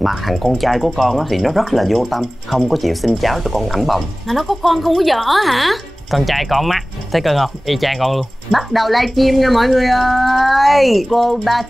mà thằng con trai của con á thì nó rất là vô tâm không có chịu xin cháu cho con ẩm bồng. Là nó có con không có vợ hả? con trai con mắt thấy cưng không? Y chang con luôn. Bắt đầu livestream nha mọi người ơi. Cô ba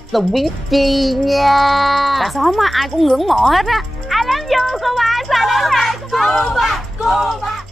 Chi nha. Cả xóm á, ai cũng ngưỡng mộ hết á. I love you cô ba, sao đến đây Cô ba, cô ba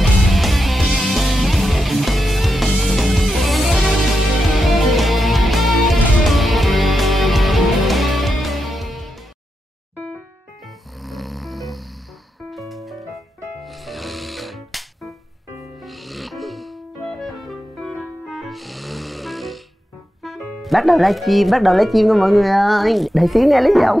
Bắt đầu livestream, bắt đầu livestream rồi mọi người ơi. Đại xíu nghe lấy giọng.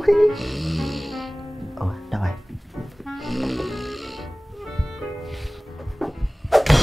Ủa, đâu rồi?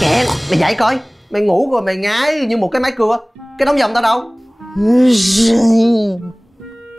Kệ mày dậy coi. Mày ngủ rồi mày ngái như một cái máy cưa. Cái đóng vòng tao đâu?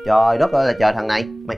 Trời đất ơi là trời thằng này. Mày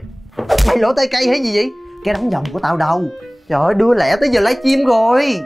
mày lỗ tay cây hay gì vậy? Cái đóng vòng của tao đâu? Trời ơi đưa lẻ tới giờ livestream rồi.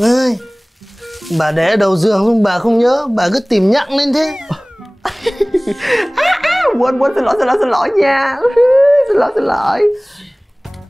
Ơi bà để ở đầu giường không? Bà không nhớ. Bà cứ tìm nhặng lên thế. À, à, quên quên, xin lỗi xin lỗi xin lỗi nha. Xin lỗi xin lỗi.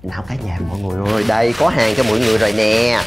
Nào, cả nhà mọi người ơi, đây, có hàng cho mọi người rồi nè.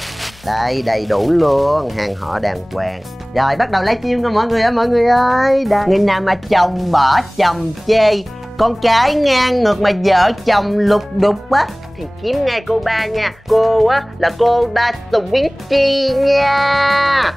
Đây, đầy đủ luôn. Hàng họ đàng hoàng. Rồi, bắt đầu livestream nha mọi người ơi, mọi người ơi. Đây. người nào mà chồng bỏ chồng chê con cái ngang ngược mà vợ chồng lục đục á. Thì kiếm ngay cô ba nha. Cô á là cô ba tùng quyến chi nha.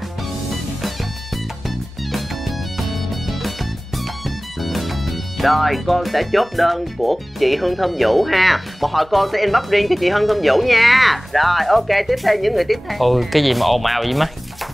Rồi, con sẽ chốt đơn của chị Hương Thơm Vũ ha. Một hồi con sẽ inbox riêng cho chị Hương Thơm Vũ nha. Rồi, ok, tiếp theo, những người tiếp theo. Ôi cái gì mà ồn ào vậy má?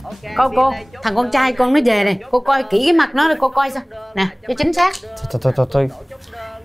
Ok, Cô cô, thằng con trai con nó về này. Cô coi kỹ cái mặt nó đi, cô coi sao. Nè, cho chính xác. thôi thôi thôi thôi.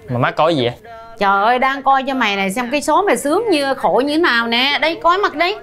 mà má coi gì vậy? Trời ơi, đang coi cho mày này xem cái số mày sướng như khổ như thế nào nè. Đây, coi mặt đây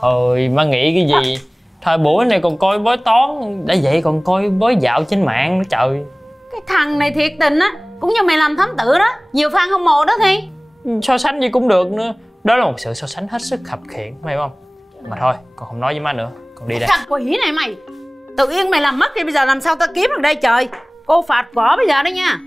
ôi má nghĩ cái gì? Thời buổi này còn coi bói toán. Đã vậy còn coi bói dạo trên mạng nữa trời. Cái thằng này thiệt tình á Cũng như mày làm thám tử đó. Nhiều fan hâm mộ đó Thi so sánh gì cũng được nữa. Đó là một sự so sánh hết sức khập khiễng phải không? Mà thôi con không nói với má nữa con đi đây. Thằng quỷ này mày. Tự nhiên mày làm mất thì bây giờ làm sao tao kiếm được đây trời? Cô phạt bỏ bây giờ đấy nha.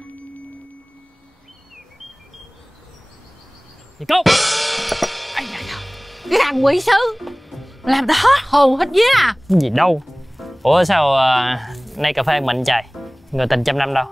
Gì cốt Cái thằng quỷ sứ. Làm tao hết hồn hết vía à. Gì đâu. Ủa sao à, nay cà phê mình trời? Người tình trăm năm đâu?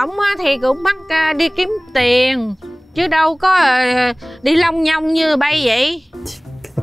Ổng á thì cũng bắt à, đi kiếm tiền. Chứ đâu có à, đi long nhong như bay vậy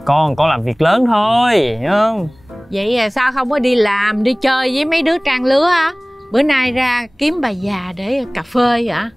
con con làm việc lớn thôi hiểu không? Vậy à, sao không có đi làm đi chơi với mấy đứa trang lứa á? Bữa nay ra kiếm bà già để cà phê hả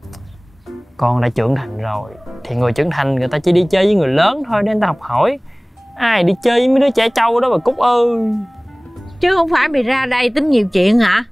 con đã trưởng thành rồi thì người trưởng thành người ta chỉ đi chơi với người lớn thôi để người ta học hỏi. Ai đi chơi với mấy đứa trẻ trâu đó bà cúc ơi? Chứ không phải mày ra đây tính nhiều chuyện hả?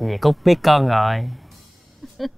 Vì Cúc biết con rồi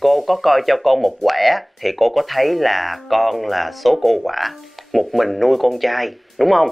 Cô có coi cho con một quả Thì cô có thấy là con là số cô quả Một mình nuôi con trai Đúng không?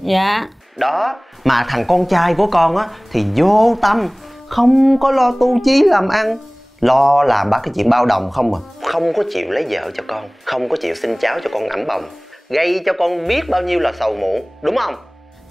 Dạ. Đó Mà thằng con trai của con á Thì vô tâm Không có lo tu chí làm ăn Lo làm ba cái chuyện bao đồng không mà Không có chịu lấy vợ cho con Không có chịu sinh cháu cho con ẩm bồng Gây cho con biết bao nhiêu là sầu muộn Đúng không?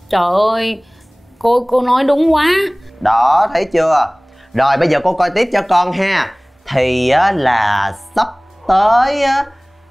Trời ơi Cô cô nói đúng quá. Đó thấy chưa? Rồi bây giờ cô coi tiếp cho con ha Thì á, là sắp tới á,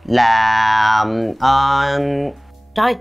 là ờ, Trời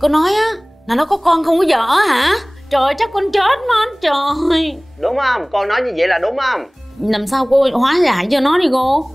Cô nói á Là nó có con không có vợ hả? Trời ơi, chắc con chết mất trời. Đúng không? Con nói như vậy là đúng không? Làm sao cô hóa giải cho nó đi cô?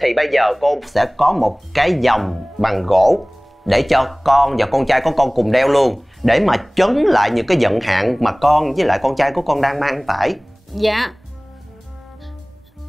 Thì bây giờ cô sẽ có một cái vòng bằng gỗ Để cho con và con trai của con cùng đeo luôn Để mà chấn lại những cái vận hạn mà con với lại con trai của con đang mang phải Dạ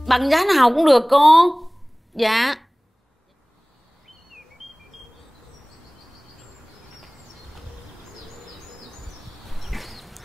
Bằng giá nào cũng được cô. Dạ.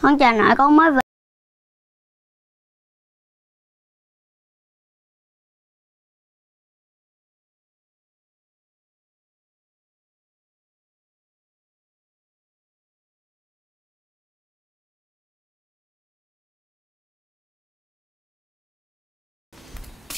Con chào nội con mới về.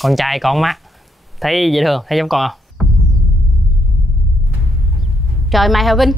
Con trai con mắt thấy dễ thương thấy giống con không? Trời mày hả Vinh.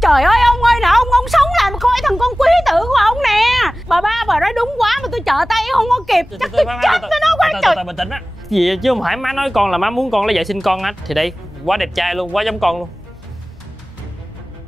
Trời ơi ông ơi là ông ông sống làm coi thằng con quý tử của ông nè. Bà ba bà nói đúng quá mà tôi trợ tay không có kịp. Chắc tôi chết với nó quá trời. bình tĩnh á. Gì chứ không phải má nói con là má muốn con lấy vợ sinh con á. Thì đây quá đẹp trai luôn quá giống con luôn.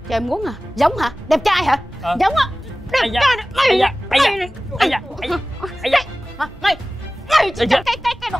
Trời em muốn à? Giống hả? Đẹp trai hả? Ờ. Giống á. Đẹp trai nè. Mày- ây da, ây da, ây da. Hả? Mày Mày Ây da. cái cái cái cái đồ.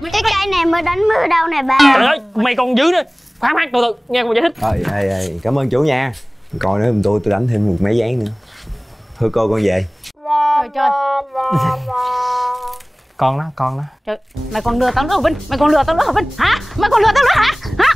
Mày Cái cây này mới đánh mưa đâu nè ba trời ơi mày còn dữ nữa. Khoan khoan từ từ nghe con giải thích. Ơi, ê, ê, cảm ơn chủ nha. Còn nữa tôi, tôi đánh thêm một mấy dáng nữa. Thôi cô con về. Trời trời. Con đó con đó. Trời Mày còn lừa tao nữa hả Vinh? Mày còn lừa tao nữa hả Vinh? Hả? Mày còn lừa tao nữa hả? Hả?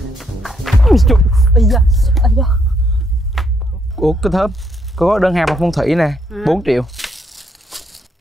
Ủa cái thớp có đơn hàng bằng phong thủy nè Ừ. 4 triệu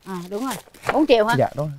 À đúng rồi. 4 triệu hả? Dạ đúng rồi.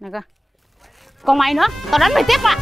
Này coi. Còn mày nữa. Tao đánh mày tiếp à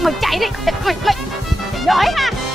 Mày chạy đi. Mày mày Giỏi ha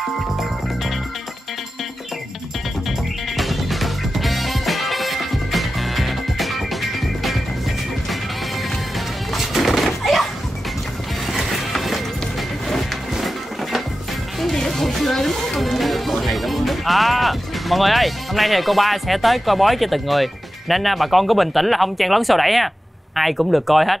mọi người ơi hôm nay thì cô ba sẽ tới coi bói cho từng người. Nên à, bà con cứ bình tĩnh là không chen lấn sâu đẩy ha ai cũng được coi hết.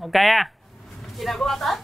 Ok ha. Chị nào cô ba tới.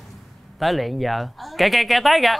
Tới liền giờ. Kìa kìa kìa tới kìa.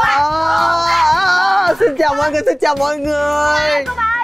À, xin chào mọi người, xin chào mọi người. Cô ba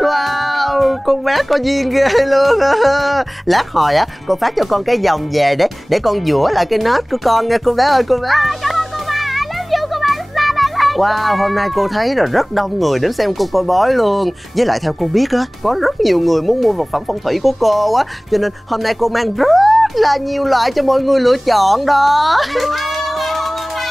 Wow, con bé có duyên ghê luôn á. Lát hồi á, cô phát cho con cái vòng về để để con dũa lại cái nết của con nha cô bé ơi cô bé. Cảm ơn cô ba I love you cô ba ba ba ba Wow, hôm nay cô thấy là rất đông người đến xem cô coi bói luôn. Với lại theo cô biết á, có rất nhiều người muốn mua vật phẩm phong thủy của cô á. Cho nên hôm nay cô mang rất là nhiều loại cho mọi người lựa chọn đó.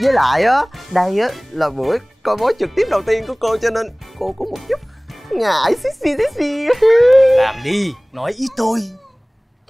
Với lại á, đây á là buổi coi bói trực tiếp đầu tiên của cô cho nên cô có một chút ngại xí xí xí xí. Làm đi nói ý tôi.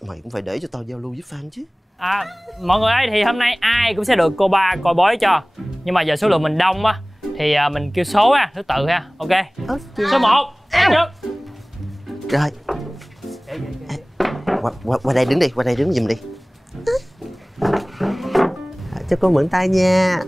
Mày cũng phải để cho tao giao lưu với fan chứ. À mọi người ơi thì hôm nay ai cũng sẽ được cô ba coi bói cho. Nhưng mà giờ số lượng mình đông á thì à, mình kêu số ha thứ tự ha ok. Số 1 trước Rồi. Qua, qua, qua đây đứng đi, qua đây đứng giùm đi. Cho cô mượn tay nha.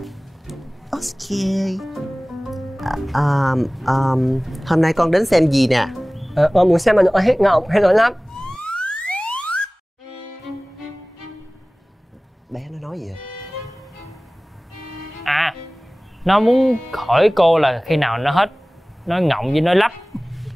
Ok um, um, Hôm nay con đến xem gì nè? Ờ, con muốn xem mà nó hết ngọng hết rồi lắm. Bé nó nói gì vậy? à nó muốn hỏi cô là khi nào nó hết nói ngọng với nói lắp.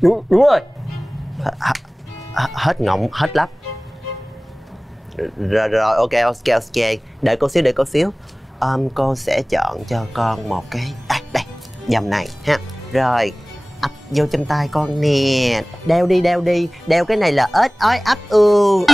Đúng đúng rồi. À, hết ngọng, hết lắp. Rồi rồi, ok, ok, ok. Đợi cô xíu, đợi cô xíu. Um, Cô sẽ chọn cho con một cái À, dòng này ha. Rồi, ập vô trong tay con nè. Đeo đi, đeo đi. Đeo cái này là ếch ói ấp ương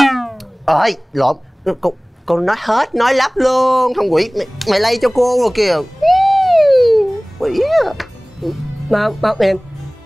Ôi, lộn. Cô, cô nói hết, nói lắp luôn. Không quỷ, mày, mày lay cho cô rồi kìa. Quỷ à bao bao tiền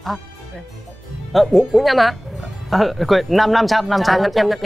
À. ờ bốn bốn trăm hả ờ, quên năm năm trăm năm à, trăm năm trăm năm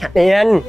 trăm để anh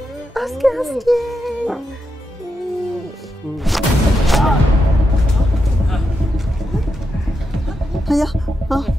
trả tiền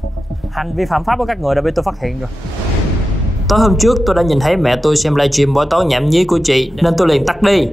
hành vi phạm pháp của các người đã bị tôi phát hiện rồi Tối hôm trước tôi đã nhìn thấy mẹ tôi xem livestream bói toán nhảm nhí của chị nên tôi liền tắt đi.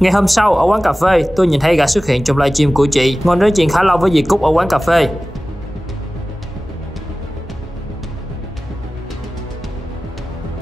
Ngày hôm sau ở quán cà phê tôi nhìn thấy gã xuất hiện trong livestream của chị ngồi nói chuyện khá lâu với dì Cúc ở quán cà phê.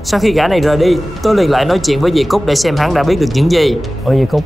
Sau khi gã này rời đi, tôi liền lại nói chuyện với dì Cúc để xem hắn đã biết được những gì. Ủa dì Cúc,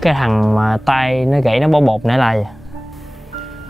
cái thằng mà tay nó gãy nó bó bột nãy là gì?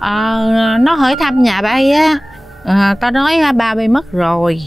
Ờ, nó hỏi thăm nhà bay á. À, tao nói á, ba bay mất rồi.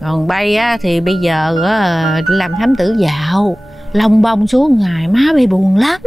Còn bay á thì bây giờ á, làm thám tử dạo lông bông xuống ngày má bay buồn lắm.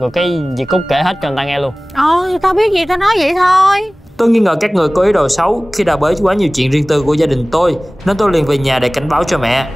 Rồi cái dì Cúc kể hết cho người ta nghe luôn. ôi tao biết gì tao nói vậy thôi. Tôi nghi ngờ các người có ý đồ xấu khi đã bới quá nhiều chuyện riêng tư của gia đình tôi nên tôi liền về nhà để cảnh báo cho mẹ.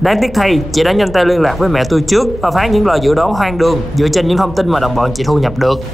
Đáng tiếc thay, chị đã nhanh tay liên lạc với mẹ tôi trước và phán những lời dự đoán hoang đường dựa trên những thông tin mà đồng bọn chị thu nhập được.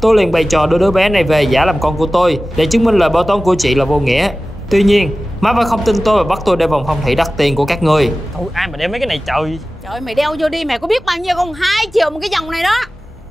Tôi liền bày trò đưa đứa bé này về giả làm con của tôi để chứng minh lời báo toán của chị là vô nghĩa. Tuy nhiên, Má vẫn không tin tôi và bắt tôi đeo vòng phong thủy đắt tiền của các người. Thôi ai mà đeo mấy cái này trời Trời ơi, mày đeo vô đi mày có biết bao nhiêu không? 2 triệu một cái vòng này đó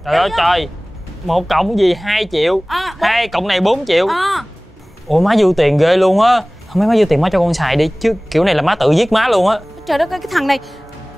Trời ơi trời Một cộng gì 2 triệu à, Hai cộng này 4 triệu à. Ủa má dư tiền ghê luôn á Không mấy má dư tiền má cho con xài đi Chứ kiểu này là má tự giết má luôn á Trời đất ơi cái thằng này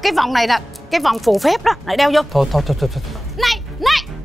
Cái vòng này là cái vòng phù phép đó. Lại đeo vô. Thôi thôi thôi thôi, thôi. Này này.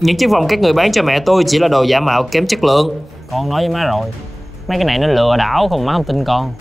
Những chiếc vòng các người bán cho mẹ tôi chỉ là đồ giả mạo kém chất lượng. Con nói với má rồi. Mấy cái này nó lừa đảo không? Má không tin con.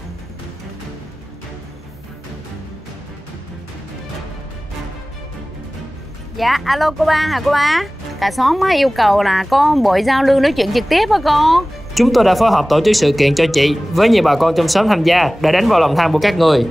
Dạ alo cô ba hả cô ba? Cả xóm á, yêu cầu là có buổi giao lưu nói chuyện trực tiếp á con Chúng tôi đã phối hợp tổ chức sự kiện cho chị với nhiều bà con trong xóm tham gia để đánh vào lòng tham của các người.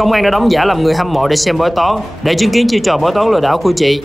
Công an đã đóng giả làm người hâm mộ để xem bói toán, để chứng kiến chiêu trò bói toán lừa đảo của chị.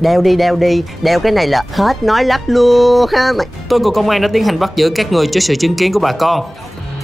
Đeo đi đeo đi Đeo cái này là hết nói lắp luôn ha mày Tôi cùng công an đã tiến hành bắt giữ các người trước sự chứng kiến của bà con.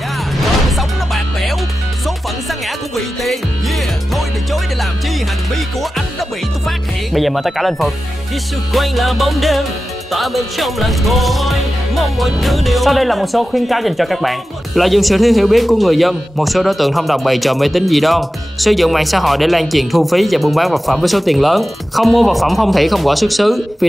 Đời sống nó bạc bẽo Số phận sa ngã của quỳ tiền Yeah Thôi để chối để làm chi Hành vi của anh đã bị tôi phát hiện Bây giờ mời tất cả lên phường xung quanh là bóng đêm ta bên trong làng khói mong mọi thứ đều Sau đây là một số khuyến cáo dành cho các bạn. Lợi dụng sự thiếu hiểu biết của người dân, một số đối tượng thông đồng bày trò mê tín dị đoan, sử dụng mạng xã hội để lan truyền thu phí và buôn bán vật phẩm với số tiền lớn. Không mua vật phẩm phong thủy không rõ xuất xứ, vì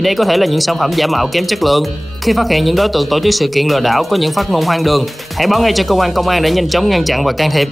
đây có thể là những sản phẩm giả mạo kém chất lượng. Khi phát hiện những đối tượng tổ chức sự kiện lừa đảo có những phát ngôn hoang đường, hãy báo ngay cho cơ quan công an để nhanh chóng ngăn chặn và can thiệp.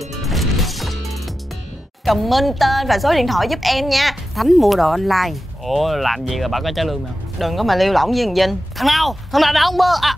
Comment tên và số điện thoại giúp em nha. Thánh mua đồ online. Ủa làm gì rồi? Bà có trả lương nào? Đừng có mà liêu lỏng với thằng Vinh. Thằng nào? Thằng nào đá ông bơ? À.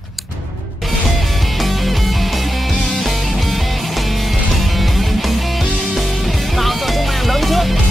Tao cho chúng em lớn trước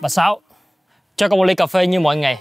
Bà Sáu Cho con một ly cà phê như mọi ngày.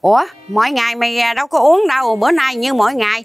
Ủa mỗi ngày mày à, đâu có uống đâu Bữa nay như mỗi ngày.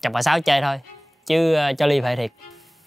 Chọc bà Sáu chơi thôi Chứ ờ, cho ly phải thiệt.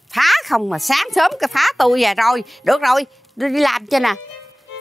Phá không mà sáng sớm cái phá tôi về rồi Được rồi đi đi làm cho nè.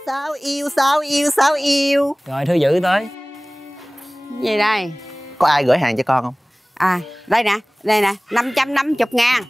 Sao yêu sao yêu sao yêu? Rồi thư giữ tới. Gì đây? Có ai gửi hàng cho con không? À đây nè Đây nè 550 ngàn.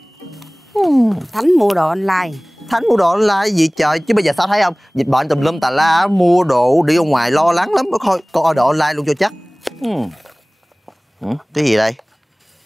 Thánh mua đồ online Thánh mua đồ online gì trời? Chứ bây giờ sao thấy không? Dịch bệnh tùm lum tà la Mua đồ đi ra ngoài lo lắng lắm. Thôi con order online luôn cho chắc. Ừ. Ừ, Cái gì đây?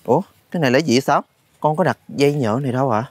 Ủa cái này lấy gì sao Con có đặt dây nhợ này đâu hả?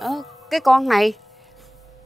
Ờ, Cái con này.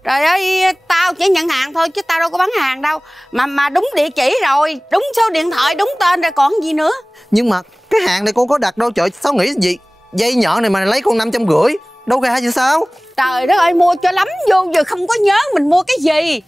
Trời ơi tao chỉ nhận hàng thôi Chứ tao đâu có bán hàng đâu. Mà mà đúng địa chỉ rồi Đúng số điện thoại đúng tên rồi còn gì nữa? Nhưng mà cái hàng này con có đặt đâu trời? Sao nghĩ gì? Dây nhợ này mà lấy con năm trăm rưỡi Đâu ra chứ sao Trời đất ơi mua cho lắm vô Giờ không có nhớ mình mua cái gì.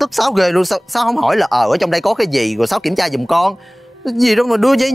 Tức sáu ghê luôn sao, sao không hỏi là ờ ở trong đây có cái gì? Rồi sáu kiểm tra giùm con. Cái gì đâu mà đưa giấy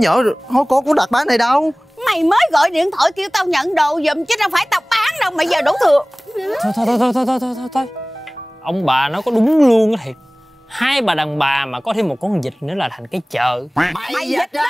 Thôi con có đặt bán này đâu. Mày mới gọi điện thoại kêu tao nhận đồ giùm Chứ đâu phải tao bán đâu Mà giờ đủ thừa. Thôi thôi thôi thôi thôi thôi thôi thôi. Ông bà nó có đúng luôn á thiệt Hai bà đàn bà mà có thêm một con vịt nữa là thành cái chợ. Mày dịch đó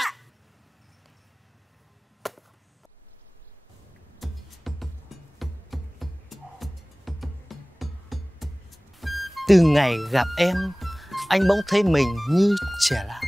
Từ ngày gặp em Anh bỗng thấy mình như trẻ lại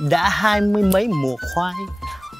Đã hai mươi mấy mùa khoai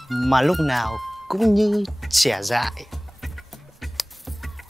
Mà lúc nào cũng như trẻ dại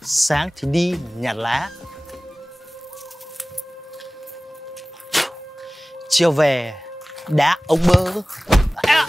Sáng thì đi nhặt lá Chiều về đá ống bơ à,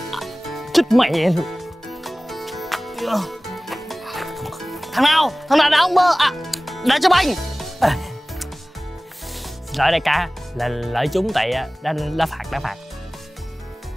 Chết mẹ rồi Thằng nào? Thằng nào đá ống bơ? À, đá cho banh à. Lỗi đại ca là lỡ chúng tại đã, đã phạt đã phạt.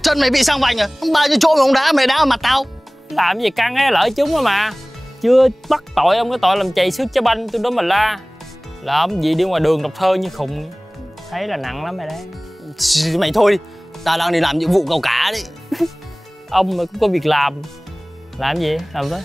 Chân mày bị sang vành à? Bao nhiêu chỗ mà ông đá mày đá vào mặt tao. Làm gì căng ấy lỡ chúng mà. Chưa bắt tội ông cái tội làm chày xước cho banh tôi đó mà la. Làm gì đi ngoài đường đọc thơ như khùng. Thấy là nặng lắm mày đấy. Mày thôi đi. Tao đang đi làm nhiệm vụ cầu cá đấy. Ông mà cũng có việc làm. Làm gì? Làm với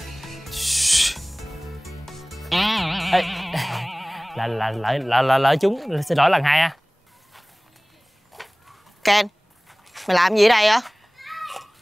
là là lỡ là là lỡ chúng. Xin lỗi lần hai à Ken, Mày làm gì ở đây á?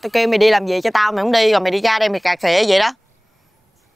Tao kêu mày đi làm gì cho tao, mày không đi, Rồi mày đi ra đây mày cạc xệ vậy đó.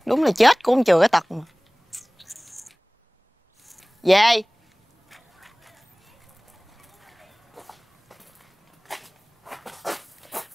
Đúng là chết cũng không chừa cái tật mà. Về.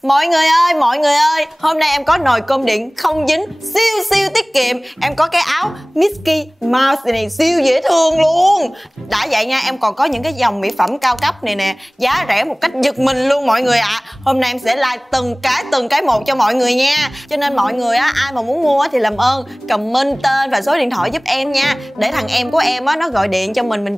Mọi người ơi, mọi người ơi Hôm nay em có nồi cơm điện không dính Siêu siêu tiết kiệm. Em có cái áo Mickey Mouse này siêu dễ thương luôn. Đã vậy nha, em còn có những cái dòng mỹ phẩm cao cấp này nè Giá rẻ một cách giật mình luôn mọi người ạ. Hôm nay em sẽ like từng cái từng cái một cho mọi người nha. Cho nên mọi người á, ai mà muốn mua á thì làm ơn Comment tên và số điện thoại giúp em nha. Để thằng em của em á, nó gọi điện cho mình Mình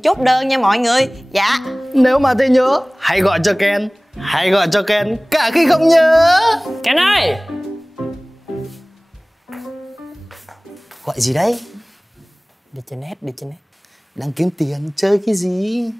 chốt đơn nha mọi người. Dạ. Nếu mà thấy nhớ Hãy gọi cho Ken Hãy gọi cho Ken Cả khi không nhớ. Ken ơi! Gọi gì đấy? Đi trên net, đi trên net Đang kiếm tiền chơi cái gì?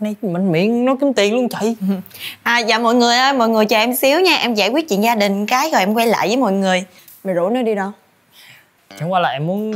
Này mạnh miệng nó kiếm tiền luôn chị À dạ mọi người ơi, mọi người chờ em xíu nha. Em giải quyết chuyện gia đình cái rồi em quay lại với mọi người. Mày rủ nó đi đâu? Chẳng qua là em muốn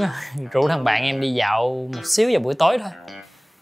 rủ thằng bạn em đi dạo một xíu vào buổi tối thôi.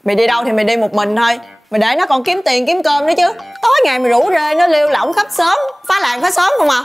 Mày đi đâu thì mày đi một mình thôi Mày để nó còn kiếm tiền kiếm cơm nữa chứ. Tối ngày mày rủ rê nó lêu lỏng khắp xóm Phá làng phá xóm không à?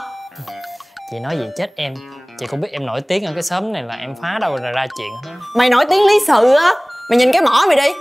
Chị nói gì chết em? Chị không biết em nổi tiếng ở cái xóm này là em phá đâu rồi ra chuyện. Hết. Mày nổi tiếng lý sự á. Mày nhìn cái mỏ mày đi.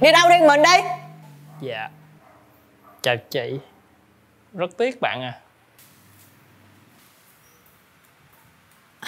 Đi đâu đi mình đi Dạ. Chào chị. Rất tiếc bạn à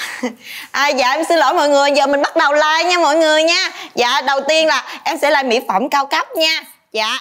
À dạ em xin lỗi mọi người Giờ mình bắt đầu like nha mọi người nha. Dạ đầu tiên là em sẽ like mỹ phẩm cao cấp nha. Dạ.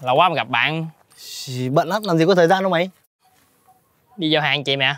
Lâu quá em gặp bạn. Bận lắm làm gì có thời gian đâu mày. Đi giao hàng chị mẹ.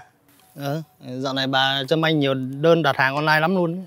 Ờ Dạo này bà cho may nhiều đơn đặt hàng online lắm luôn.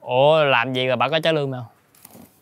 Ủa làm gì rồi bà có trả lương không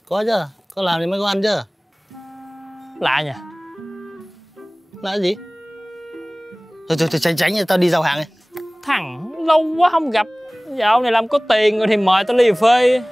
Có chứ Có làm thì mới có ăn chứ. Lạ Là cái gì? Thôi thôi, thôi tránh tránh tao đi giao hàng đi Thằng lâu quá không gặp. Dạo này làm có tiền rồi thì mời tao ly cà phê.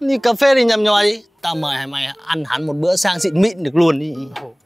Đi cà phê thì nhầm nhò gì? Tao mời mày ăn hẳn một bữa sang xịn mịn được luôn đi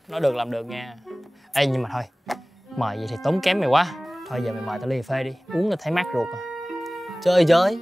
Nói được làm được nha. Ê nhưng mà thôi Mời vậy thì tốn kém mày quá. Thôi giờ mày mời tao ly cà phê đi. Uống là thấy mát ruột à. Chơi chơi.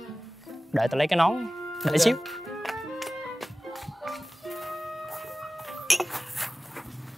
Đợi tao lấy cái nón Đợi xíu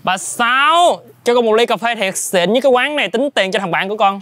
Bà Sáu Cho con một ly cà phê thiệt xịn với cái quán này tính tiền cho thằng bạn của con.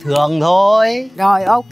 Thường thôi. Rồi ok.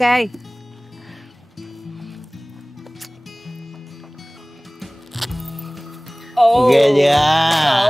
Ồ, Ghê chưa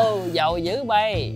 Ồ, giàu dữ bay.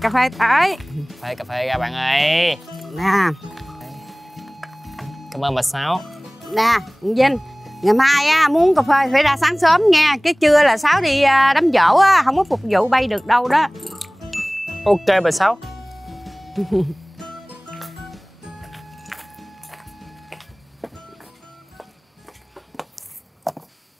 Cà phê tới. Phê cà phê ra bạn ơi. Nè. Cảm ơn bà Sáu. Nè Vinh Ngày mai á, muốn cà phê phải ra sáng sớm nha Cái trưa là Sáu đi à, đám dỗ á Không có phục vụ bay được đâu đó. Ok bà Sáu.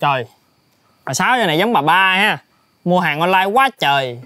Trời Bà Sáu giờ này giống bà ba ha. Mua hàng online quá trời.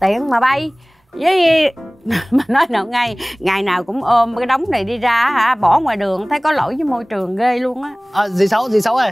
Tiện mà bay với mà nói nào ngay ngày nào cũng ôm cái đống này đi ra hả? Bỏ ngoài đường thấy có lỗi với môi trường ghê luôn á. À dì Sáu, dì Sáu ơi.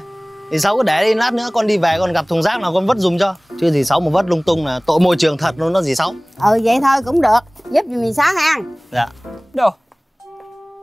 Dì Sáu cứ để đi lát nữa con đi về con gặp thùng rác nào con vất dùng cho. Chứ dì Sáu mà vất lung tung là tội môi trường thật luôn đó dì Sáu. Ừ vậy thôi cũng được. Giúp giùm mình sáu ha. Dạ. Đồ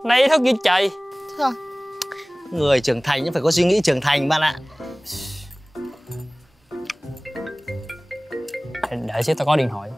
Này thức gì trời? Người trưởng thành nhưng phải có suy nghĩ trưởng thành bạn ạ. Đợi xíu tao có điện thoại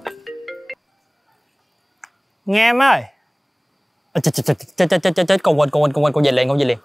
Nghe em ơi. Ơ, chết chết chết chết chết chết chết chết con quên con quên con quên con về liền con về liền.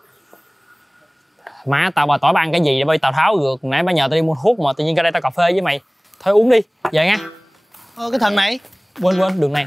Má tao bà tỏi ban cái gì vậy? Bây tao tháo được. Nãy bà nhờ tao đi mua thuốc mà tự nhiên ra đây tao cà phê với mày. Thôi uống đi về nha. Ờ cái thằng này. Quên quên đường này.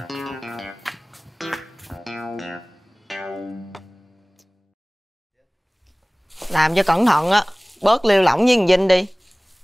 Làm cho cẩn thận á Bớt lêu lỏng với thằng Vinh đi.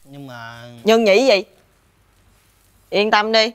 Nhưng mà Nhân nhỉ gì? Yên tâm đi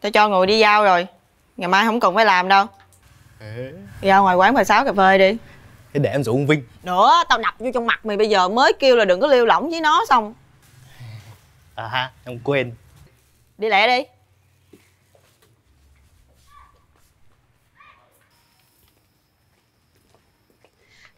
Tao cho người đi giao rồi Ngày mai không cần phải làm đâu. Đi ra ngoài quán bà Sáu cà phê đi. Thế để em rủ ông Vinh. Nữa tao đập vô trong mặt mày bây giờ mới kêu là đừng có lêu lỏng với nó xong. À ha em quên. Đi lẹ đi.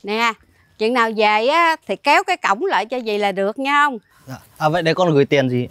Nè chuyện nào về á thì kéo cái cổng lại cho gì là được nha không? Dạ. À vậy để con gửi tiền gì?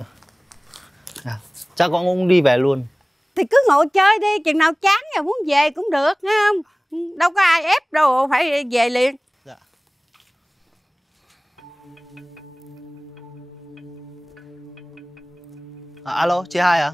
À, Chắc con cũng đi về luôn thì cứ ngồi chơi đi chừng nào chán rồi muốn về cũng được nghe không? Đâu có ai ép đâu phải về liền. À, Alo chị hai à?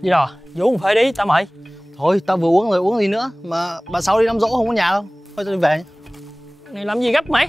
Đi rồi vô uống phê đi tao mời Thôi tao vừa uống rồi uống gì nữa Mà bà Sáu đi đám dỗ không có nhà đâu. Thôi tao đi về Này làm gì gấp mày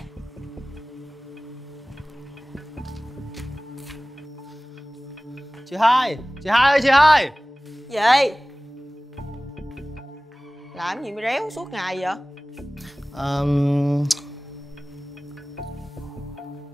Chị hai Chị hai ơi chị hai. Gì? Làm gì mà réo suốt ngày vậy? Um,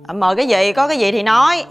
à, Mời cái gì? Có cái gì thì nói.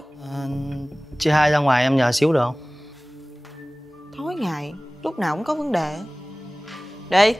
Chị hai ra ngoài em nhờ xíu được không? Thối ngày Lúc nào cũng có vấn đề. Đi.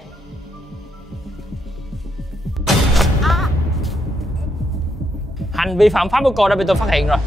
Hành vi phạm pháp của cô đã bị tôi phát hiện rồi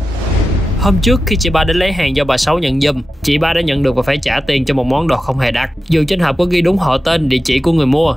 Hôm trước khi chị ba đến lấy hàng do bà Sáu nhận giùm, chị ba đã nhận được và phải trả tiền cho một món đồ không hề đắt, dù trên hộp có ghi đúng họ tên, địa chỉ của người mua.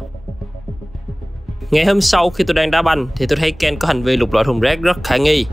Ngày hôm sau khi tôi đang đá banh thì tôi thấy Ken có hành vi lục lọi thùng rác rất khả nghi.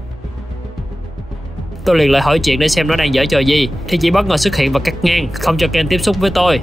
Tôi liền lại hỏi chuyện để xem nó đang dở trò gì thì chị bất ngờ xuất hiện và cắt ngang, không cho Ken tiếp xúc với tôi.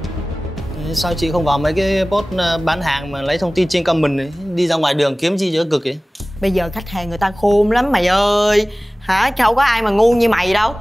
Sao chị không vào mấy cái post ờ, bán hàng mà lấy thông tin trên comment ấy Đi ra ngoài đường kiếm chi cho cực vậy Bây giờ khách hàng người ta khôn lắm mày ơi. Hả? Đâu có ai mà ngu như mày đâu.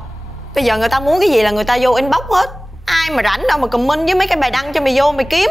Bây giờ người ta muốn cái gì là người ta vô inbox hết. Ai mà rảnh đâu mà comment với mấy cái bài đăng cho mày vô mày kiếm.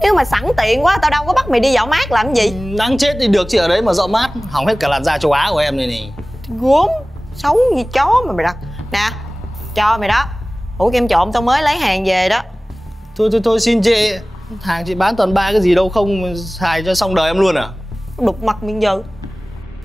Nếu mà sẵn tiện quá tao đâu có bắt mày đi dạo mát làm gì? Đáng chết đi được chị ở đấy mà dạo mát Hỏng hết cả làn da châu Á của em này nè. Gốm Xấu như chó mà mày đặt. Nè cho mày đó. Ủa kem trộn tao mới lấy hàng về đó. Thôi thôi thôi xin chị. Hàng chị bán toàn ba cái gì đâu không Xài cho xong đời em luôn à? Đục mặt miệng giờ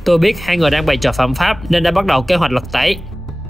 Tôi biết hai người đang bày trò phạm pháp nên đã bắt đầu kế hoạch lật tẩy.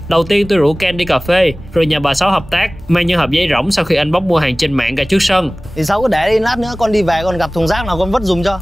Đầu tiên tôi rủ Ken đi cà phê, rồi nhờ bà Sáu hợp tác mang những hộp giấy rỗng sau khi anh bóc mua hàng trên mạng ra trước sân. Thì Sáu cứ để đi lát nữa con đi về con gặp thùng rác nào con vứt dùng cho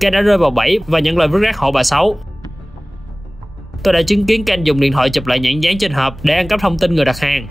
Ken đã rơi vào bẫy và nhận lời vứt rác hộ bà Sáu. Tôi đã chứng kiến Ken dùng điện thoại chụp lại nhãn dán trên hộp để ăn cắp thông tin người đặt hàng.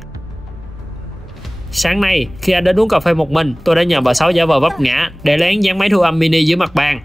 Sáng nay, khi anh đến uống cà phê một mình, tôi đã nhờ bà Sáu giả vờ vấp ngã để lén dán máy thu âm mini dưới mặt bàn.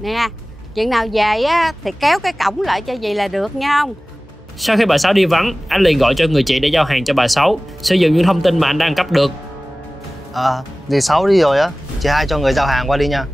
Nè Chuyện nào về á thì kéo cái cổng lại cho gì là được nha không Sau khi bà Sáu đi vắng, anh liền gọi cho người chị để giao hàng cho bà Sáu, sử dụng những thông tin mà anh đang cấp được. À thì Sáu đi rồi á Chị hai cho người giao hàng qua đi nha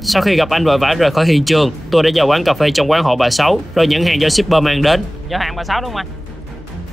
Sau khi gặp anh vội vã rời khỏi hiện trường, tôi đã vào quán cà phê trong quán hộ bà Sáu, rồi nhận hàng do shipper mang đến. Giao hàng bà Sáu đúng không anh?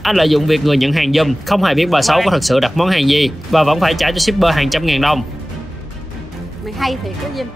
Anh lợi dụng việc người nhận hàng giùm, không hề biết bà Sáu có thật sự đặt món hàng gì và vẫn phải trả cho shipper hàng trăm ngàn đồng. Mày hay thiệt đó Vinh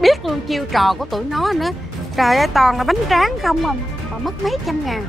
Biết luôn chiêu trò của tụi nó nữa Trời ơi toàn là bánh tráng không mà Mà mất mấy trăm ngàn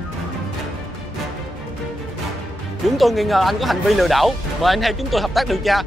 Chúng tôi nghi ngờ anh có hành vi lừa đảo Mời anh theo chúng tôi hợp tác điều tra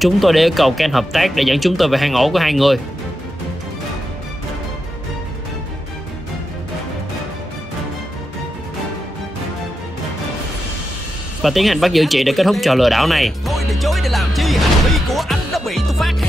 Chúng tôi đã yêu cầu Ken hợp tác để dẫn chúng tôi về hang ổ của hai người. Và tiến hành bắt giữ chị để kết thúc trò lừa đảo này. Thôi để chối để làm chi hành vi của anh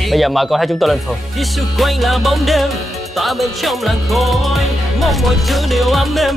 Bây giờ mời cô theo chúng tôi lên phường khi xung quanh là bóng đêm ta bên trong làng khói mong mọi thứ đều ấm êm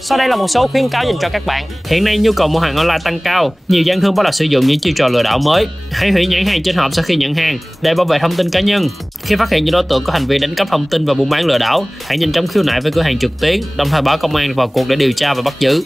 Sau đây là một số khuyến cáo dành cho các bạn. Hiện nay nhu cầu mua hàng online tăng cao, nhiều gian thương bắt đầu sử dụng những chiêu trò lừa đảo mới. Hãy hủy nhãn hàng trên hộp sau khi nhận hàng để bảo vệ thông tin cá nhân. Khi phát hiện những đối tượng có hành vi đánh cắp thông tin và buôn bán lừa đảo, hãy nhanh chóng khiếu nại với cửa hàng trực tuyến, đồng thời báo công an vào cuộc để điều tra và bắt giữ.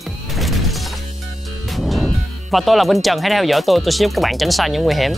Và tôi là Vinh Trần, hãy theo dõi tôi, tôi sẽ giúp các bạn tránh xa những nguy hiểm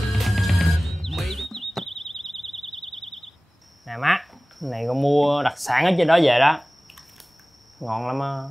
Nè má, này con mua đặc sản ở trên đó về đó. Ngon lắm á.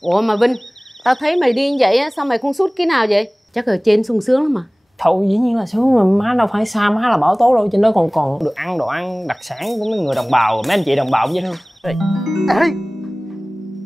Ủa mà Vinh Tao thấy mày đi như vậy á Sao mày không sút cái nào vậy? Chắc ở trên sung sướng lắm mà. Thôi dĩ nhiên là sướng mà má đâu phải xa má là bảo tố đâu Trên đó còn còn được ăn đồ ăn đặc sản của mấy người đồng bào Mấy anh chị đồng bào với không Ê,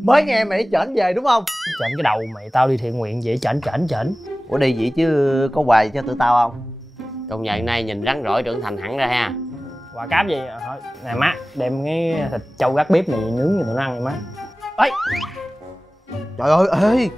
mới nghe mày chởn về đúng không? Chảnh cái đầu mày, tao đi thiện nguyện vậy chảnh chảnh chảnh Ủa đi vậy chứ có quà cho tụi tao không? Công nhận nay nhìn rắn rỏi trưởng thành hẳn ra ha. Quả cáp gì? À, thôi Nè má, đem cái thịt trâu gác bếp này nướng cho tụi nó ăn đi má. Ê! Trời ơi, ê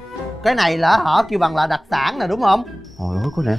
Cái này là họ kêu bằng là đặc sản nè đúng không? Trời ơi có nè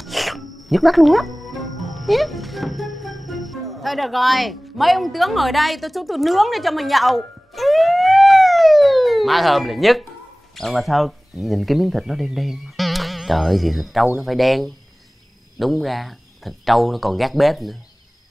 Nhức nách luôn á. Thôi được rồi Mấy ông tướng ngồi đây tôi xuống tôi nướng để cho mình nhậu. Má thơm là nhất ờ, Mà sao nhìn cái miếng thịt nó đen đen? Trời ơi thì thịt trâu nó phải đen. Đúng ra thịt trâu nó còn gác bếp nữa.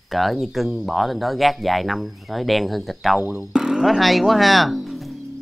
Cỡ như cưng bỏ lên đó gác vài năm Nói đen hơn thịt trâu luôn. Nói hay quá ha.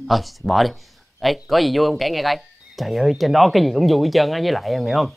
Thôi bỏ đi. Ê có gì vui không? Kể nghe coi. Trời ơi, trên đó cái gì cũng vui hết trơn á Với lại em hiểu không?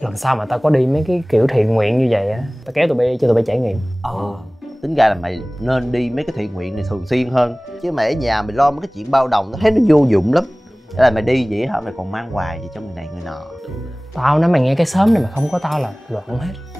Lần sau mà tao có đi mấy cái kiểu thiện nguyện như vậy á Tao kéo tụi bay cho tụi bay trải nghiệm. Ờ Tính ra là mày nên đi mấy cái thiện nguyện này thường xuyên hơn. Chứ mày ở nhà mày lo mấy cái chuyện bao đồng Tao thấy nó vô dụng lắm. Thế là mày đi vậy hả? Mày còn mang quà gì cho người này người nọ. Tao nói mày nghe cái sớm này mà không có tao là loạn hết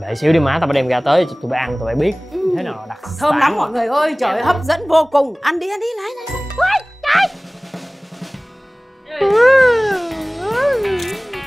để xíu đi má tao phải đem ra tới cho tụi bay ăn tụi bay biết. Thế nào là đặc thơm sản? lắm mọi người ơi trời ơi hấp dẫn vô cùng. Ăn đi ăn đi lấy lấy Ui, trời.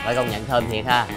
Phải công nhận thơm thiệt ha.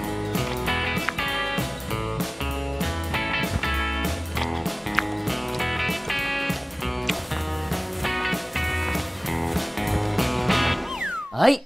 Ấy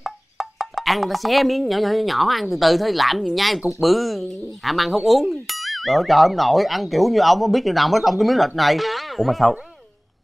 ăn ta xé miếng nhỏ nhỏ nhỏ nhỏ ăn từ từ thôi làm gì nhai cục bự. Hàm ăn không uống Trời ơi, trời ông nội ăn kiểu như ông mới biết chừng nào mới xong cái miếng thịt này. Ủa mà sao?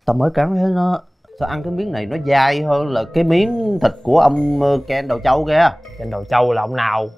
Tao mới cắn thấy nó Sao ăn cái miếng này nó dai hơn là cái miếng thịt của ông ờ, Ken đầu trâu kia? Ken đầu trâu là ông nào?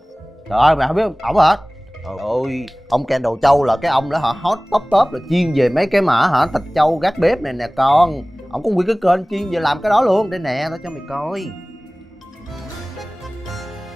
Trời ơi mày không biết ổng hả? Trời ơi Ông Ken đầu trâu là cái ông đó hả? Hot top top là chuyên về mấy cái mà hả? Thịt trâu gác bếp này nè con. Ổng có nguyên cái kênh chuyên về làm cái đó luôn. Đây nè tao cho mày coi.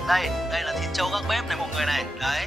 Đây, đây là thịt trâu các bếp này mọi người này. Đấy,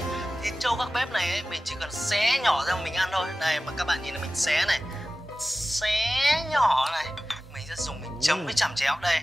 trâu các bếp này ấy, mình chỉ cần xé nhỏ ra mình ăn thôi. Đây mà các bạn nhìn là mình xé này Xé nhỏ này Mình sẽ dùng mình chấm với chẩm chéo đây.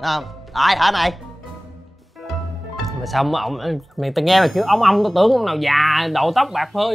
Không ai hả này? Mà sao mà ông mày tao nghe mày kêu ông ông tao tưởng ông nào già đầu tóc bạc phơ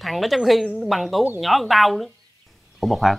thằng đó chắc khi bằng tuổi nhỏ hơn tao nữa. Ủa một khoan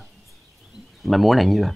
Mày mua cái này nhiêu à?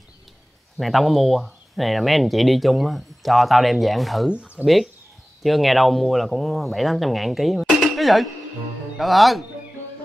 Này tao có mua. Này là mấy anh chị đi chung á cho tao đem về ăn thử cho biết. Chứ nghe đâu mua là cũng bảy tám trăm ngàn ký Cái gì? Trời ơi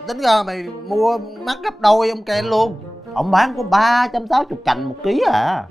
Tính ra mày mua mắc gấp đôi ông Ken luôn. Ông bán có 360 cành một ký à.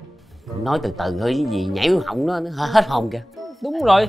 Nói từ từ thôi cái gì nhảy họng nó, nó hết hồn kìa. Đúng rồi.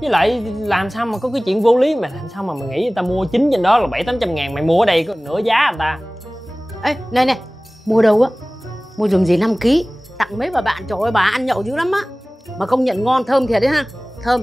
Với lại làm sao mà có cái chuyện vô lý? Mà làm sao mà mày nghĩ người ta mua chính trên đó là bảy tám trăm ngàn mày mua ở đây có nửa giá người ta? Ê này này mua đâu á? Mua dùng gì 5 ký? Tặng mấy bà bạn trời ơi bà ăn nhậu dữ lắm á. Mà công nhận ngon thơm thiệt đấy ha. Thơm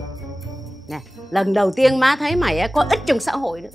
nè lần đầu tiên má thấy mày á có ích trong xã hội nữa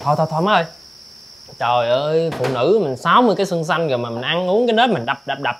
thôi thôi thôi má ơi. Trời ơi phụ nữ mình 60 cái xương xanh rồi mà mình ăn uống cái nết mình đập đập đập.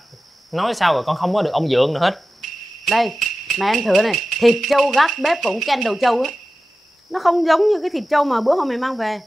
Nói sao rồi con không có được ông dượng nữa hết. Đây mày ăn thử này thịt trâu gác bếp của ông ken đầu trâu á. Nó không giống như cái thịt trâu mà bữa hôm mày mang về.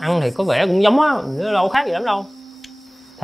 Ăn thì có vẻ cũng giống á đâu khác gì lắm đâu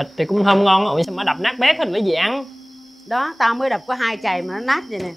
thịt thì cũng thơm ngon rồi sao mà đập nát bét hết lấy gì ăn? Đó tao mới đập có hai chày mà nó nát vậy nè.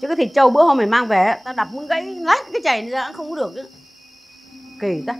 Chứ cái thịt trâu bữa hôm mày mang về á, tao đập muốn gãy lát cái chày này ra không có được nữa kỳ ta.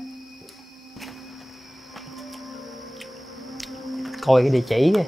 Coi cái địa chỉ kìa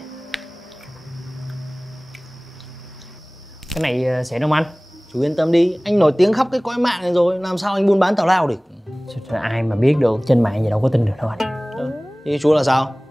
cái này ờ, sẽ đông anh Chú yên tâm đi, anh nổi tiếng khắp cái cõi mạng này rồi Làm sao anh buôn bán tào lao được? Trời, ai mà biết được trên mạng gì đâu có tin được đâu anh. Ý chú là sao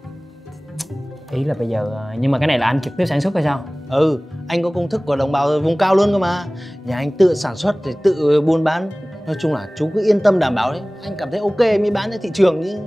ý là bây giờ ờ, nhưng mà cái này là anh trực tiếp sản xuất hay sao? Ừ, anh có công thức của đồng bào vùng cao luôn cơ mà. Nhà anh tự sản xuất thì tự buôn bán. Nói chung là chú cứ yên tâm đảm bảo đấy. Anh cảm thấy ok mới bán ra thị trường chứ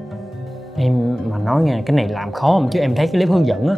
em mà nói nghe cái này làm khó không chứ em thấy cái clip hướng dẫn á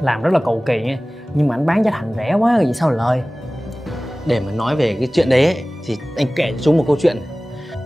làm rất là cầu kỳ nha nhưng mà anh bán giá thành rẻ quá rồi sao lời? Để mà nói về cái chuyện đấy ấy, Thì anh kể cho chú một câu chuyện. Này.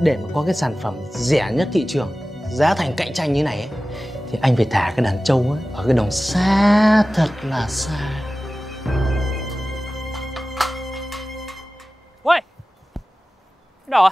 Để mà có cái sản phẩm rẻ nhất thị trường Giá thành cạnh tranh như này ấy Thì anh phải thả cái đàn trâu ấy Ở cái đồng xa thật là xa. Ôi Cái đồ à?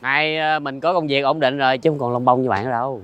Nay ờ, mình có công việc ổn định rồi chứ không còn lông bông như bạn nữa đâu.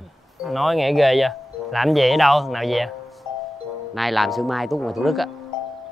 Nói nghe ghê vậy. Làm gì ở đâu thằng nào về? Nay làm sương mai tuốt ngoài thủ đức á.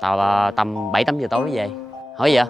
Tàu ờ, tầm bảy tám giờ tối mới về. Hỏi gì vậy?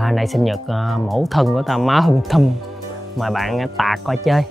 À nay sinh nhật ờ, mẫu thân của ta má hưng thâm mời bạn tạc coi chơi.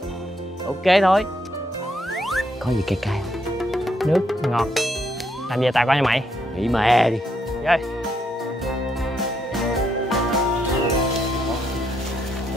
Ok thôi có gì cay cay nước ngọt. Làm gì tạc coi nha mày? Nghĩ mẹ đi. Chơi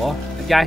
ủa anh trai.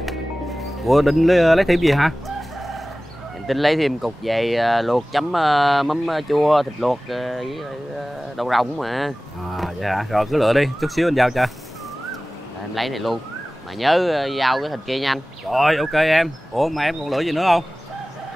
Ủa định lấy, lấy thêm gì hả? Mình tính lấy thêm cục về ờ, luộc chấm ờ, mắm chua thịt luộc ờ, với ờ, đậu rồng mà. À vậy hả? Rồi cứ lựa đi. Chút xíu anh giao cho. Rồi em lấy này luôn. Mà nhớ ờ, giao cái thịt kia nha anh. Rồi ok em. Ủa mà em còn lựa gì nữa không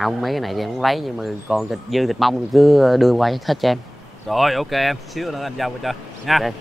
không mấy cái này thì em không lấy nhưng mà còn thịt dư thịt mông thì cứ đưa qua hết cho em. Rồi ok em. Xíu nữa anh giao qua cho. Nha. Ok.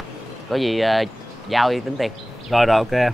có gì ờ, giao đi tính tiền. Rồi rồi ok em.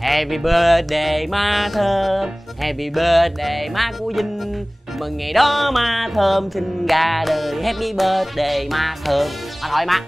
Happy birthday má thơm. Happy birthday má của Vinh. Mừng ngày đó má thơm. Sinh ra đời Happy birthday má thơm. Má thôi má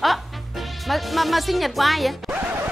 ơ mà mà mà sinh nhật của ai vậy?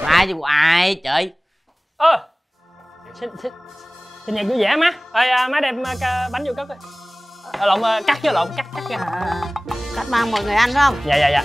Ai chứ của ai trời? Ơ! Sinh, sinh, sinh nhật vui vẻ má. Ơi à, má đem à, bánh vô cất đi. À, lộn à, cắt chứ lộn cắt cắt ra cắt mang mọi người ăn phải không? Dạ dạ dạ.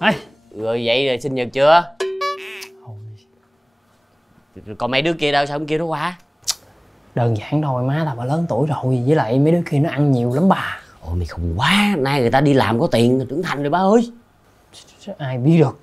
Ê, rồi vậy rồi sinh nhật chưa? Rồi còn mấy đứa kia đâu sao không kêu nó qua? Đơn giản thôi má tao mà lớn tuổi rồi với lại mấy đứa kia nó ăn nhiều lắm bà ôi mày khùng quá. Nay người ta đi làm có tiền trưởng thành rồi ba ơi. Ai biết được.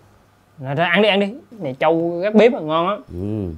Rồi ra ăn đi ăn đi. Này trâu gác bếp là ngon á ừ.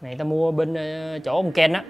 này tao mua bên ờ, chỗ ông ken á.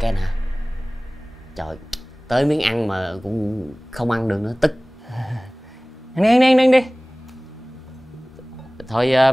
Ken hả? Trời tới miếng ăn mà cũng không ăn được nữa tức. Ăn đi ăn đi ăn đi, ăn đi. Thôi ờ,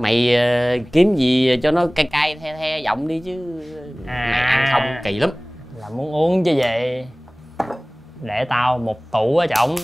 mày ờ, kiếm gì cho nó cay cay the the giọng đi chứ mày ăn không kỳ lắm. Là muốn uống chứ vậy để tao một tủ ở trọng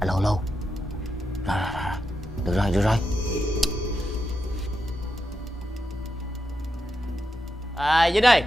alo alo. Rồi rồi rồi được rồi được rồi. À vinh ơi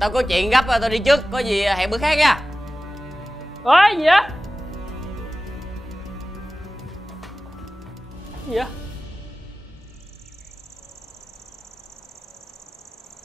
tao có chuyện gấp tao đi trước. Có gì hẹn bữa khác nha. Ơi gì á gì á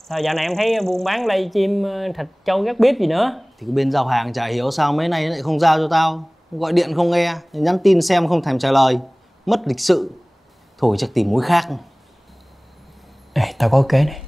sao dạo này em thấy buôn bán lay chim ờ, thịt trâu gác bếp gì nữa? Thì cái bên giao hàng chả hiểu sao mấy nay lại không giao cho tao. Gọi điện không nghe, nhắn tin xem không thèm trả lời. Mất lịch sự. Thôi chắc tìm mối khác. Ê, tao có kế này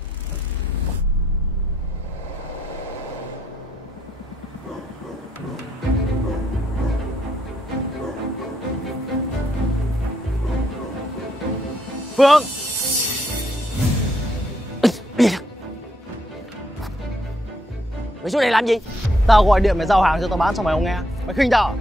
Phương. Mày xuống đây làm gì? Tao gọi điện mày giao hàng cho tao bán sao mày không nghe. Mày khinh tao à?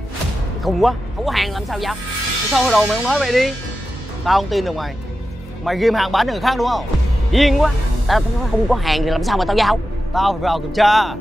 khùng quá. Không có hàng làm sao giao Sao hồi đầu mày không nói vậy đi? Tao không tin được mày. Mày ghim hàng bán cho người khác đúng không? Điên quá. Tao tao nói không có hàng thì làm sao mà tao giao? Tao phải vào kiểm tra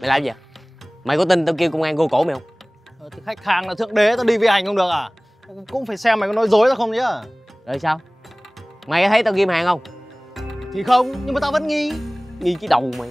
mày làm gì vậy? mày có tin tao kêu công an cô cổ mày không? Ờ, Thì khách hàng là thượng đế tao đi vi hành không được à? Cũng phải xem mày có nói dối tao không nhá rồi sao? Mày có thấy tao ghim hàng không? Thì không nhưng mà tao vẫn nghi. Nghi cái đầu mày.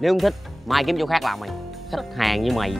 Nếu không thích mai kiếm chỗ khác làm mày. Khách hàng như mày.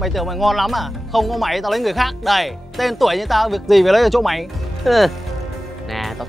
Mày tưởng mày ngon lắm à? Không có mày tao lấy người khác. Đây tên tuổi như tao việc gì phải lấy ở chỗ mày? Nè tao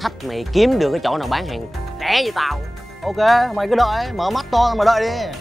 thách mày kiếm được cái chỗ nào bán hàng rẻ như tao Ok mày cứ đợi Mở mắt to mà đợi đi.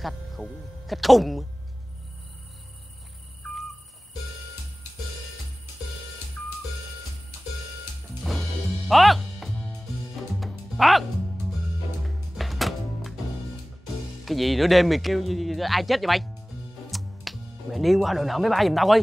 Khách khủng khách khùng. Ơ Ơ cái gì nửa đêm mày kêu ai chết vậy mày? Mày đi qua đòi nợ mấy ba giùm tao đi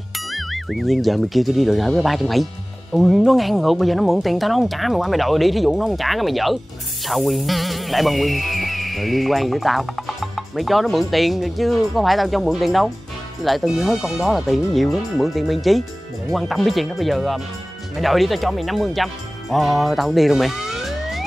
tự nhiên giờ mày kêu tôi đi đòi nợ với ba cho mày ừ nó ngang ngược bây giờ nó mượn tiền tao nó không trả mày qua mày đòi đi thí dụ nó không trả cái mày dở. Sao quyên? Đại bằng quyên. Rồi liên quan gì tới tao? Mày cho nó mượn tiền chứ có phải tao cho mượn tiền đâu. Với lại tao nhớ con đó là tiền nó nhiều lắm mượn tiền làm chi mày đừng quan tâm cái chuyện đó bây giờ ờ, mày đòi đi tao cho mày 50% phần trăm. Ờ tao không đi đâu mày.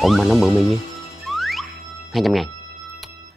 Ủa mà nó mượn mày nhiêu? hai trăm ngàn.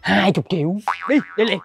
hai chục triệu. Đi đi liền.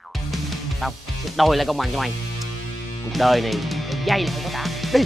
Tao đòi lại công bằng cho mày. Cuộc đời này dây là phải có trả đi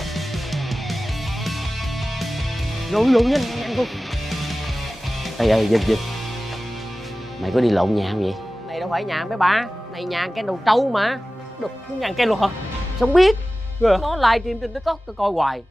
rồi rồi nhanh nhanh cô ê ê dịch dịch mày có đi lộn nhà không vậy? Này đâu phải nhà mấy ba này nhà cái đầu trâu mà. Được muốn nhằn cây luôn hả không biết? Rồi à? nó livestream trên tiktok tôi coi hoài.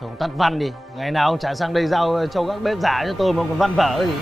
Thôi tắt văn đi. Ngày nào ông trả sang đây giao châu các bếp giả cho tôi mà còn văn vở cái gì?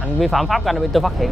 Hành vi phạm pháp anh đã bị tôi phát hiện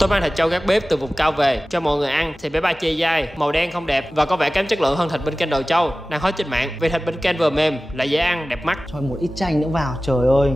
Tôi mang thịt trâu gác bếp từ vùng cao về cho mọi người ăn. thì bé ba chê dai, màu đen không đẹp và có vẻ kém chất lượng hơn thịt bên kênh đầu trâu đang hot trên mạng. Vì thịt bên kênh vừa mềm lại dễ ăn, đẹp mắt. Cho một ít chanh nữa vào trời ơi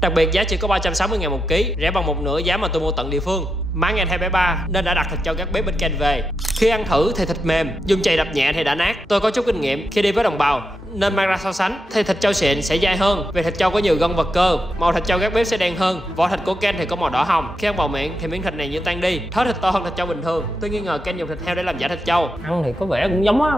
Đặc biệt giá chỉ có 360 ngàn một ký, rẻ bằng một nửa giá mà tôi mua tận địa phương. Má ngàn 273 nên đã đặt thịt cho các bếp bên kênh về. Khi ăn thử thì thịt mềm, dùng chày đập nhẹ thì đã nát. Tôi có chút kinh nghiệm khi đi với đồng bào nên mang ra so sánh thì thịt trâu xịn sẽ dai hơn vì thịt trâu có nhiều gân và cơ màu thịt trâu gác bếp sẽ đen hơn vỏ thịt của ken thì có màu đỏ hồng khi ăn vào miệng thì miếng thịt này như tan đi thớ thịt to hơn thịt trâu bình thường tôi nghi ngờ ken dùng thịt heo để làm giả thịt trâu. ăn thì có vẻ cũng giống á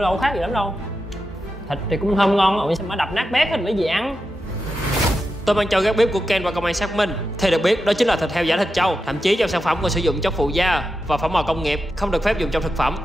đâu khác gì lắm đâu thịt thì cũng thơm ngon mà sao mà đập nát bét hết mới gì ăn Tôi mang cho các bếp của Ken và công an xác minh Thì được biết đó chính là thịt heo giả thịt trâu, Thậm chí trong sản phẩm còn sử dụng chất phụ gia và phẩm màu công nghiệp, Không được phép dùng trong thực phẩm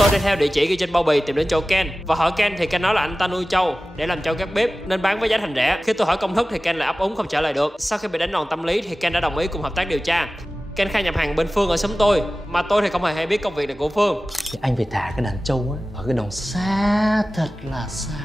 Tôi đi theo địa chỉ ghi trên bao bì tìm đến chỗ Ken và hỏi Ken thì Ken nói là anh ta nuôi trâu để làm trâu các bếp nên bán với giá thành rẻ. Khi tôi hỏi công thức thì Ken lại ấp úng không trả lời được. Sau khi bị đánh đòn tâm lý thì Ken đã đồng ý cùng hợp tác điều tra. Ken khai nhập hàng bên Phương ở xóm tôi, mà tôi thì không hề hay biết công việc này của Phương. Thì anh phải thả cái đàn trâu ấy ở cái đồng xa thật là xa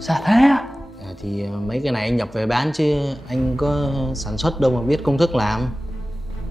xa thế á? À, Thì mấy cái này anh nhập về bán chứ anh có sản xuất đâu mà biết công thức làm.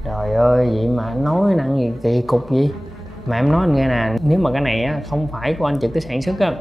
Trời ơi, vậy mà anh nói nặng gì kỳ cục gì Mà em nói anh nghe nè, nếu mà cái này á, không phải của anh trực tiếp sản xuất á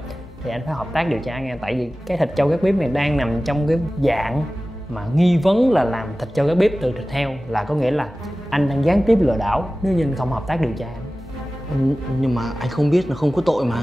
Thì anh phải hợp tác điều tra nghe. Tại vì cái thịt trâu các bếp này đang nằm trong cái dạng mà nghi vấn là làm thịt trâu các bếp từ thịt heo Là có nghĩa là anh đang gián tiếp lừa đảo nếu như anh không hợp tác điều tra. Nhưng mà anh không biết là không có tội mà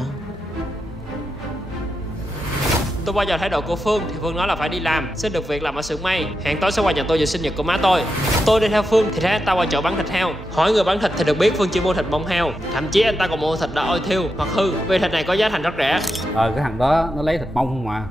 Tôi qua giờ thái độ của Phương thì Phương nói là phải đi làm. Xin được việc làm ở xưởng may. Hẹn tối sẽ qua nhà tôi dự sinh nhật của má tôi. Tôi đi theo Phương thì thấy anh ta qua chỗ bán thịt heo. Hỏi người bán thịt thì được biết Phương chỉ mua thịt bông heo. Thậm chí anh ta còn mua thịt đã ôi thiêu. Hoặc hư Vì thịt này có giá thành rất rẻ. Ờ cái thằng đó nó lấy thịt bông mà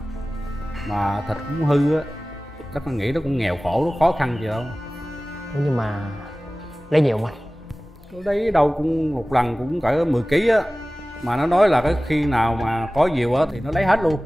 mà thịt cũng hư á. Chắc nó nghĩ nó cũng nghèo khổ nó khó khăn gì đâu. Nhưng mà lấy nhiều không anh? nó lấy đâu cũng một lần cũng cỡ 10 kg á. Mà nó nói là cái khi nào mà có nhiều á thì nó lấy hết luôn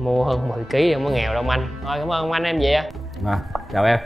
Mua hơn 10 kg thì không có nghèo đâu anh Thôi cảm ơn anh em vậy á à, chào em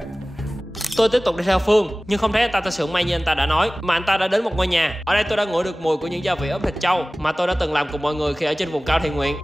Tôi tiếp tục đi theo Phương nhưng không thấy anh ta tại xưởng may như anh ta đã nói mà anh ta đã đến một ngôi nhà. Ở đây tôi đã ngửi được mùi của những gia vị ốp thịt trâu mà tôi đã từng làm cùng mọi người khi ở trên vùng cao thiện nguyện.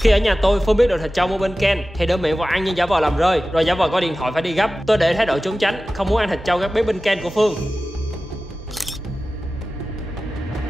Khi ở nhà tôi, Phương biết được thịt trâu mua bên Ken thì đưa miệng vào ăn nhưng giả vờ làm rơi rồi giả vờ có điện thoại phải đi gấp. Tôi để thái độ trốn tránh, không muốn ăn thịt trâu các bếp bên Ken của Phương.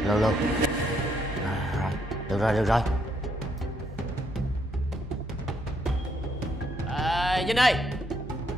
Lâu lâu à, Được rồi, được rồi à, Vinh ơi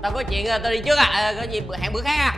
Tao có chuyện ờ, tao đi trước à, à có gì hẹn bữa khác à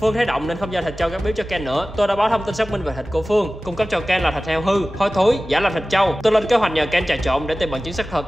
Phương thấy động nên không giao thịt trâu các biếu cho Ken nữa. Tôi đã báo thông tin xác minh về thịt của Phương, cung cấp cho Ken là thịt heo hư, hôi thối, giả làm thịt trâu. Tôi lên kế hoạch nhờ Ken trà trộn để tìm bằng chứng xác thực.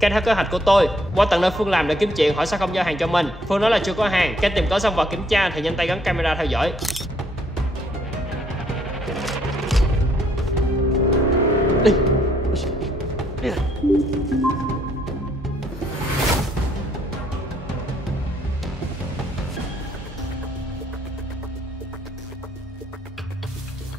Ken theo kế hoạch của tôi, qua tận nơi Phương làm để kiếm chuyện hỏi sao không giao hàng cho mình. Phương nói là chưa có hàng, Ken tìm tới xong vào kiểm tra thì nhanh tay gắn camera theo dõi. Ê.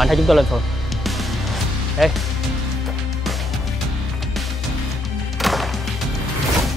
mạnh theo chúng tôi lên phường Ê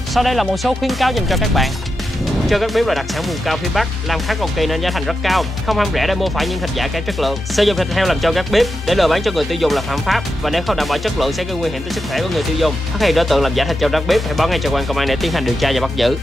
Sau đây là một số khuyến cáo dành cho các bạn. Cho các bếp là đặc sản vùng cao phía Bắc, làm khá cầu kỳ nên giá thành rất cao, không ham rẻ để mua phải những thịt giả kém chất lượng. Sử dụng thịt heo làm cho các bếp để lừa bán cho người tiêu dùng là phạm pháp và nếu không đảm bảo chất lượng sẽ gây nguy hiểm tới sức khỏe của người tiêu dùng. Phát hiện đối tượng làm giả thịt cho các bếp hãy báo ngay cho cơ quan công an để tiến hành điều tra và bắt giữ.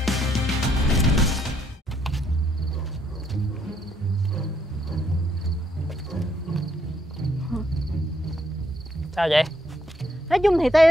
Sao vậy? nói chung thì tôi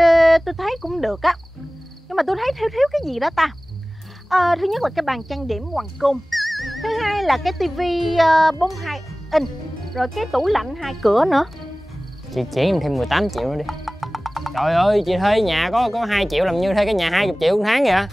tôi thấy cũng được á. Nhưng mà tôi thấy thiếu thiếu cái gì đó ta? Ờ, thứ nhất là cái bàn trang điểm hoàng cung. Thứ hai là cái tivi uh, 42 inch. Rồi cái tủ lạnh hai cửa nữa. Chị chỉ em thêm 18 triệu nữa đi. Trời ơi chị thuê nhà có có 2 triệu làm như thuê cái nhà 20 triệu một tháng vậy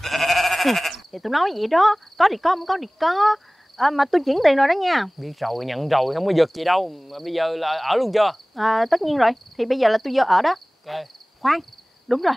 thì tôi nói vậy đó. Có thì có không có thì có à, mà tôi chuyển tiền rồi đó nha. Biết rồi nhận rồi không có giật gì đâu. Mà bây giờ là ở luôn chưa? À, tất nhiên rồi. Thì bây giờ là tôi vô ở đó. Ok. Khoan đúng rồi.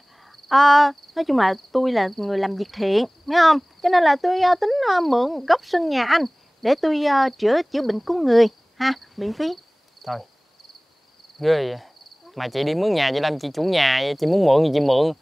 À, nói chung là tôi là người làm việc thiện biết không? Cho nên là tôi à, tính à, mượn góc sân nhà anh để tôi ờ, chữa chữa bệnh cứu người ha miễn phí. Thôi. Ghê vậy. Mà chị đi mướn nhà chị làm chị chủ nhà vậy Chị muốn mượn thì chị mượn.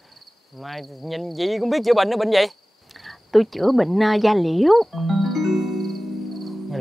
Mà nhìn chị cũng biết chữa bệnh nó bệnh gì? Tôi chữa bệnh ờ, da liễu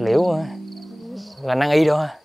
Liễu? Là năng y đâu hả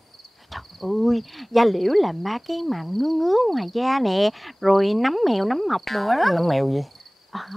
ui da liễu là ba cái mà ngứa ngứa ngoài da nè rồi nấm mèo nấm mọc đồ đó. Nấm mèo gì? À,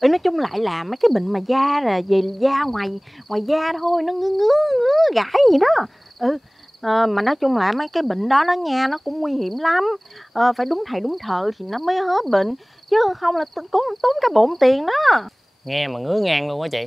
ừ, nói chung lại là mấy cái bệnh mà da là về da ngoài ngoài da thôi nó ngứa ngứa ngứa gãi gì đó. Ừ ờ, mà nói chung lại mấy cái bệnh đó đó nha nó cũng nguy hiểm lắm. Ờ, phải đúng thầy đúng thợ thì nó mới hết bệnh chứ không là tốn tốn cái bộn tiền đó. Nghe mà ngứa ngang luôn á chị.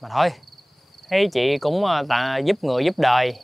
Mà thôi Thấy chị cũng ờ, tạ, giúp người giúp đời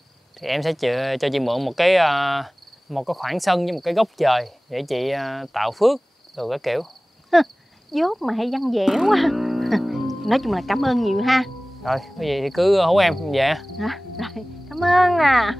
Thì em sẽ cho chị mượn một cái ờ, Một cái khoảng sân với một cái góc trời Để chị ờ, tạo phước Rồi cái kiểu. Dốt mà hay văn vẻ quá. Nói chung là cảm ơn nhiều ha. Rồi có gì thì cứ hú em về. Hả? rồi cảm ơn à.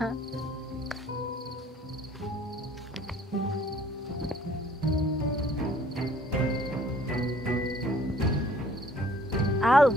Ừ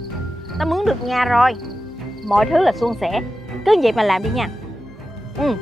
tao mướn được nhà rồi mọi thứ là suôn sẻ. Cứ vậy mà làm đi nha. Ừ.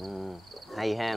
Ừ, hay ha.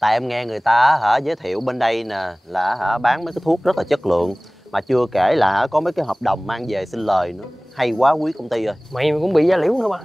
Tại em nghe người ta hả giới thiệu bên đây nè là hả bán mấy cái thuốc rất là chất lượng mà chưa kể là hả có mấy cái hợp đồng mang về xin lời nữa. Hay quá quý công ty ơi. Mày cũng bị da liễu nữa mà.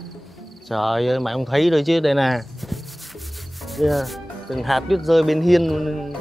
Trời ơi, mày không thấy rồi chứ, đây nè. Yeah. Từng hạt tuyết rơi bên hiên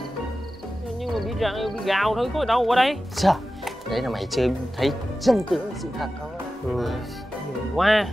bị, ra, bị gào thôi có đâu qua đây. Sao? Đấy là mày chưa thấy chân tướng sự thật thôi ừ. Quá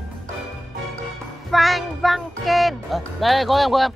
Phan Văn Ken à, Đây, có em, có em.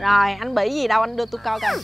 Rồi, anh bị gì đâu, anh đưa tôi coi coi.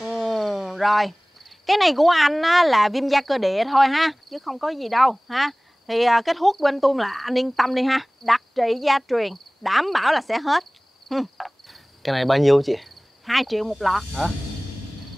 Ừ, Rồi. Cái này của anh á, là viêm da cơ địa thôi ha Chứ không có gì đâu ha. Thì à, cái thuốc bên tôi là anh yên tâm đi ha. Đặc trị gia truyền Đảm bảo là sẽ hết. Hừ, Cái này bao nhiêu chị? 2 triệu một lọ Hả?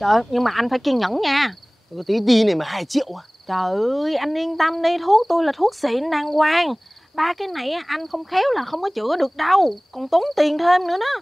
Trời ơi, nhưng mà anh phải kiên nhẫn nha Có tí ti này mà 2 triệu à? Trời ơi, anh yên tâm đi, thuốc tôi là thuốc xịn đàng hoàng Ba cái này anh không khéo là không có chữa được đâu Còn tốn tiền thêm nữa đó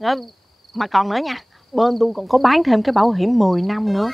Rồi, Mà còn nữa nha Bên tôi còn có bán thêm cái bảo hiểm 10 năm nữa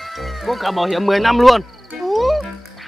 Có cả bảo hiểm 10 năm luôn ừ,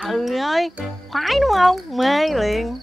Trời ơi, khoái đúng không? Mê liền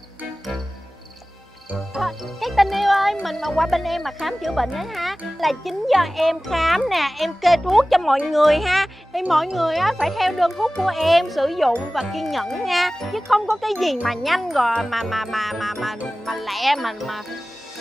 Ờ, à, Các tình yêu ơi, mình mà qua bên em mà khám chữa bệnh á ha Là chính do em khám nè, em kê thuốc cho mọi người ha. Thì mọi người á phải theo đơn thuốc của em sử dụng và kiên nhẫn nha Chứ không có cái gì mà nhanh rồi mà mà mà mà mà mà lẹ mà mà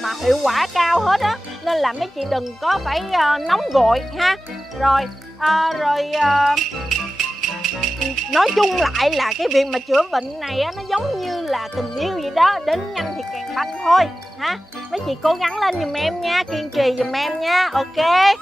mà hiệu quả cao hết á. Nên là mấy chị đừng có phải uh, nóng vội ha. Rồi, uh, rồi uh, nói chung lại là cái việc mà chữa bệnh này á nó giống như là tình yêu vậy đó đến nhanh thì càng banh thôi ha mấy chị cố gắng lên giùm em nha kiên trì giùm em nha ok?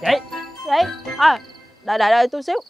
Chị. Chị. Ờ đợi đợi đợi tôi xíu.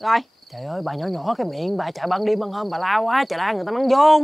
Rồi. Trời ơi bà nhỏ nhỏ cái miệng bà chạy ban đêm ban hôm bà la quá Trời la người ta mắng vô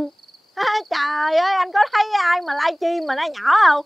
trời ơi anh có thấy ai mà lai chi mà nó nhỏ không?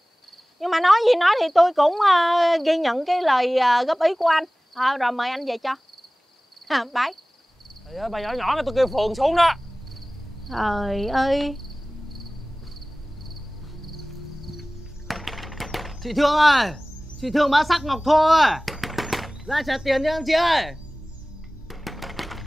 Nhưng mà nói gì nói thì tôi cũng ờ, ghi nhận cái lời ờ, góp ý của anh. Ờ, rồi mời anh về cho ha bye Trời ơi bà nhỏ nhỏ cái tôi kêu phường xuống đó. Trời ơi. Chị Thương ơi Chị Thương bán sắc ngọc thô ơi. Ra trả tiền cho em chị ơi.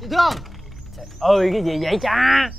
Chị Thương. Trời ơi cái gì vậy cha?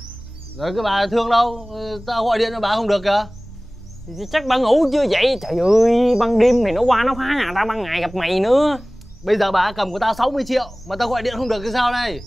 Rồi cái bà Thương đâu? Ừ, Tao gọi điện cho bà không được kìa. Thì Chắc bà ngủ chưa vậy? Trời ơi ban đêm này nó qua nó phá nhà ta ban ngày gặp mày nữa Bây giờ bà cầm của tao 60 triệu Mà tao gọi điện không được thì sao đây?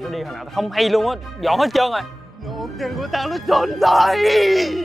Nó đi hồi nào tao không hay luôn á Dọn hết trơn rồi. Đồ tiền của tao nó trốn rồi.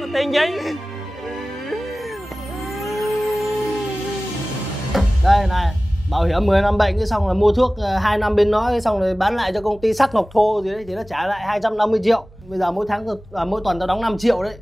Mà tiền gì? Đây này Bảo hiểm 10 năm bệnh cái xong là mua thuốc 2 năm bên nó cái xong rồi bán lại cho công ty sắc ngọc thô gì đấy thì nó trả lại 250 triệu. Bây giờ mỗi tháng à, mỗi tuần tao đóng 5 triệu đấy.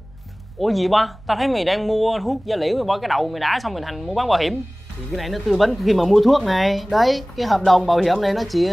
Ủa gì ba? Tao thấy mày đang mua thuốc da liễu Mày bỏ cái đầu mày đã xong mày thành mua bán bảo hiểm. Thì cái này nó tư vấn khi mà mua thuốc này. Đấy cái hợp đồng bảo hiểm này nó chỉ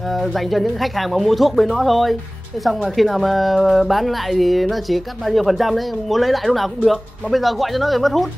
ờ, dành cho những khách hàng mà mua thuốc bên nó thôi. Thế xong là khi nào mà bán lại thì nó chỉ cắt bao nhiêu phần trăm đấy muốn lấy lại lúc nào cũng được. Mà bây giờ gọi cho nó rồi mất hút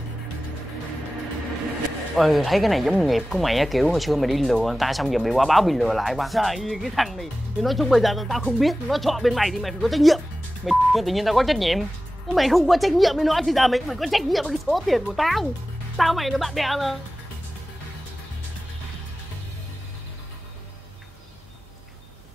ơi thấy cái này giống nghiệp của mày á kiểu hồi xưa mày đi lừa người ta xong giờ bị quả báo bị lừa lại ba. Trời cái thằng này thì nói chung bây giờ tao không biết nó chọn bên mày thì mày phải có trách nhiệm. Mày tự nhiên tao có trách nhiệm. Mày không có trách nhiệm với nó thì giờ mày cũng phải có trách nhiệm với cái số tiền của tao. Tao mày là bạn bè mà.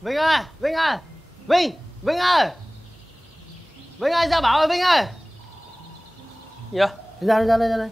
Vinh ơi Vinh ơi Vinh Vinh ơi. Vinh ơi ra bảo ơi Vinh ơi? Gì đó ra đây ra đây ra đây.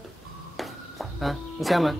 À xem mà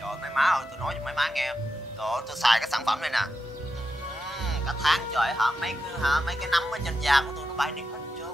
Trời ơi, mấy má ơi, tôi nói cho mấy má nghe. Trời ơi, tôi xài cái sản phẩm này nè. Ừm, Cả tháng trời hả, mấy cái, hả, mấy cái nấm ở trên da của tôi nó bay điểm hết trơn.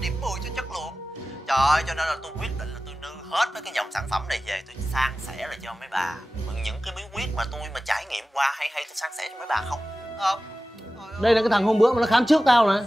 Điểm 10 cho chất lượng. Trời ơi, cho nên là tôi quyết định là tôi đưa hết mấy cái dòng sản phẩm này về Tôi san sẻ lại cho mấy bà. Những cái bí quyết mà tôi mà trải nghiệm qua hay hay tôi san sẻ cho mấy bà không? Không Đây là cái thằng hôm bữa mà nó khám trước tao nè.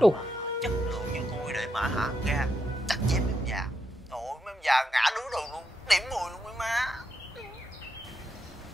Đủ Chất lượng như tôi để mà hả, ra chặt chém ông già. Trời ơi, mấy ông già ngã đứa rồi luôn Điểm 10 luôn mấy má.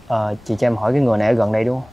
Ờ chị cho em hỏi cái người này ở gần đây đúng không?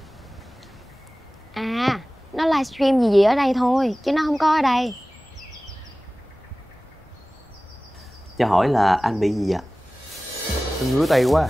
À, nó livestream gì gì ở đây thôi, chứ nó không có ở đây. Cho hỏi là anh bị gì ạ? Tôi ngứa tay quá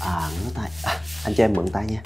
À ngứa tay. À, Anh cho em mượn tay nha.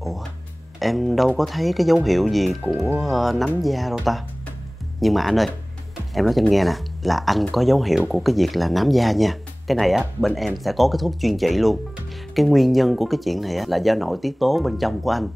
Ủa Em đâu có thấy cái dấu hiệu gì của ờ, nấm da đâu ta Nhưng mà anh ơi Em nói cho anh nghe nè Là anh có dấu hiệu của cái việc là nám da nha. Cái này á bên em sẽ có cái thuốc chuyên trị luôn. Cái nguyên nhân của cái chuyện này á Là do nội tiết tố bên trong của anh.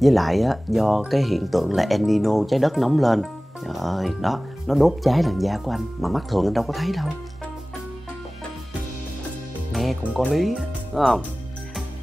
Với lại á do cái hiện tượng là El Nino trái đất nóng lên. Trời ơi đó Nó đốt cháy làn da của anh Mà mắt thường anh đâu có thấy đâu. Nghe cũng có lý á. Đúng không?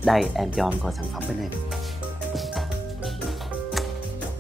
Đây em cho anh coi sản phẩm bên em.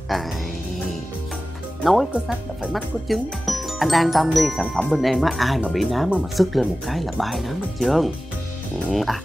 Ai Nói có sách là phải mắt có chứng. Anh an tâm đi Sản phẩm bên em á Ai mà bị nám á Mà sức lên một cái là bay nám hết trơn. Ừ, à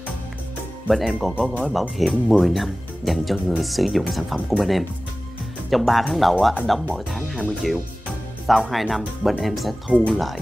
Bên em còn có gói bảo hiểm 10 năm Dành cho người sử dụng sản phẩm của bên em. Trong 3 tháng đầu á Anh đóng mỗi tháng 20 triệu. Sau 2 năm bên em sẽ thu lại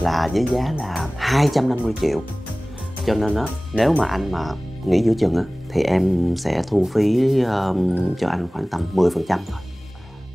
Là với giá là 250 triệu. Cho nên á Nếu mà anh mà nghỉ giữa chừng á Thì em sẽ thu phí um, cho anh khoảng tầm 10% thôi.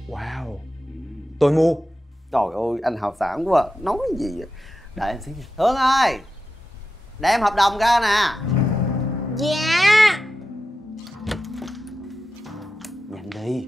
Wow. Tôi mua Trời ơi anh hào sản quá. Nói gì vậy? Đợi em xíu nha. Hương ơi Đem hợp đồng ra nè. Dạ. Nhanh đi.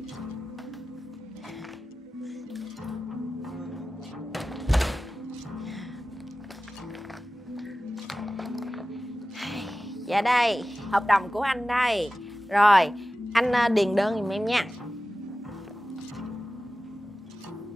Dạ đây Hợp đồng của anh đây. Rồi Anh à, điền đơn giùm em nha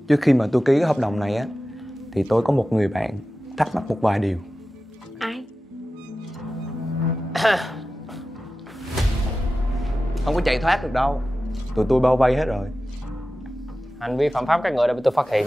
Trước khi mà tôi ký cái hợp đồng này á Thì tôi có một người bạn Thắc mắc một vài điều. Ai? Không có chạy thoát được đâu. Tụi tôi bao vây hết rồi. Hành vi phạm pháp các người đã bị tôi phát hiện.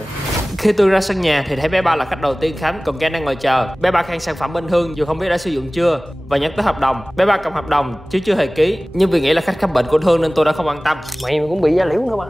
Khi tôi ra sân nhà thì thấy bé ba là khách đầu tiên khám còn Ken đang ngồi chờ. Bé ba khen sản phẩm bình thường dù không biết đã sử dụng chưa và nhắc tới hợp đồng. Bé ba cầm hợp đồng chứ chưa hề ký nhưng vì nghĩ là khách khám bệnh của thương nên tôi đã không quan tâm. Mày cũng bị da liễu nữa mà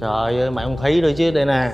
Trời ơi mày không thấy rồi chứ đây nè.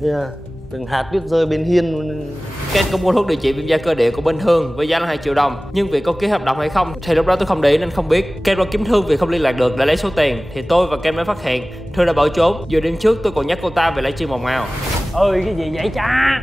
Thấy chưa? Từng hạt tuyết rơi bên hiên Ken có mua thuốc điều trị viêm da cơ địa của bên Thương với giá là 2 triệu đồng. Nhưng vì có ký hợp đồng hay không thì lúc đó tôi không để ý nên không biết. Ken qua kiếm Thương vì không liên lạc được để lấy số tiền thì tôi và Ken mới phát hiện. Thương đã bỏ trốn. Vừa đêm trước tôi còn nhắc cô ta về lấy chim màu màu. Ơi cái gì vậy cha?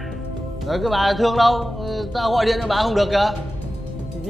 Rồi cái bà thương đâu? Ừ, Tao gọi điện cho bà không được kìa.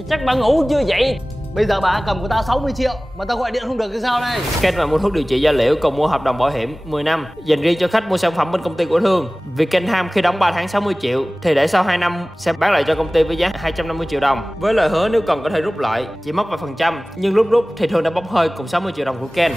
Chắc bà ngủ chưa vậy Bây giờ bà cầm của tao 60 triệu Mà tao gọi điện không được thì sao đây Ken mà mua thuốc điều trị da liễu còn mua hợp đồng bảo hiểm 10 năm dành riêng cho khách mua sản phẩm bên công ty của Thương. Vì Ken ham khi đóng 3 tháng 60 triệu thì để sau 2 năm sẽ bán lại cho công ty với giá 250 triệu đồng. Với lời hứa nếu cần có thể rút lại, chỉ mất vài phần trăm, nhưng lúc rút thì Thương đã bốc hơi cùng 60 triệu đồng của Ken.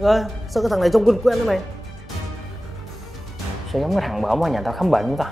Ơi sao cái thằng này trông quen quen thế mày Sao giống cái thằng bữa mà nhà tao khám bệnh ta?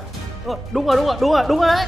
Ờ, Đúng rồi đúng rồi đúng rồi đúng rồi đấy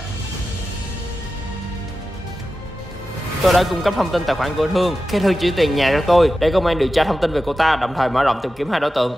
Tôi đã cung cấp thông tin tài khoản của Thương khi Thương chuyển tiền nhà cho tôi để công an điều tra thông tin về cô ta đồng thời mở rộng tìm kiếm hai đối tượng.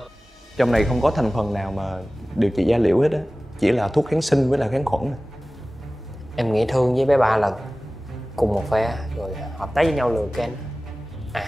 Trong này không có thành phần nào mà điều trị da liễu hết á Chỉ là thuốc kháng sinh với là kháng khuẩn nè. Em nghĩ Thương với bé ba là cùng một phe rồi hợp tác với nhau lừa Ken. À,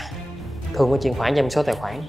Thương có chuyển khoản cho em số tài khoản.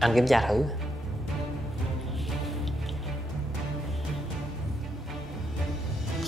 Anh kiểm tra thử.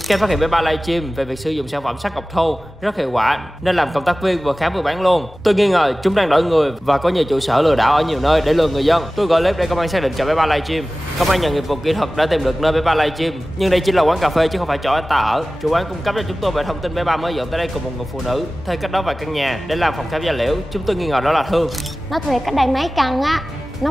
Ken phát hiện với ba livestream về việc sử dụng sản phẩm sắt ngọc thô, rất hiệu quả, nên làm cộng tác viên vừa khám vừa bán luôn. Tôi nghi ngờ chúng đang đổi người và có nhiều trụ sở lừa đảo ở nhiều nơi để lừa người dân. Tôi gọi clip để công an xác định cho bé ba livestream. Công an nhận nghiệp vụ kỹ thuật đã tìm được nơi bé ba livestream nhưng đây chỉ là quán cà phê chứ không phải chỗ anh ta ở. Chủ quán cung cấp cho chúng tôi về thông tin bé ba mới dọn tới đây cùng một người phụ nữ thuê cách đó vài căn nhà để làm phòng khám da liễu. Chúng tôi nghi ngờ đó là Thương. Nó thuê cách đây mấy căn á, Nó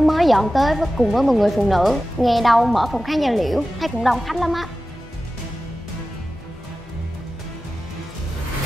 mới dọn tới với cùng với một người phụ nữ, Nghe đâu mở phòng khám da liễu, Thấy cũng đông khách lắm á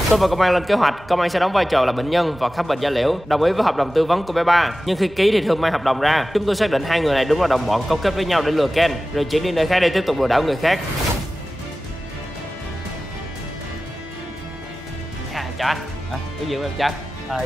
Tôi và công an lên kế hoạch, công an sẽ đóng vai trò là bệnh nhân và khám bệnh da liễu, đồng ý với hợp đồng tư vấn của bé ba. Nhưng khi ký thì Thương mang hợp đồng ra, chúng tôi xác định hai người này đúng là đồng bọn cấu kết với nhau để lừa Ken, rồi chuyển đi nơi khác để tiếp tục lừa đảo người khác. À, chào anh. À, có gì em trai? À,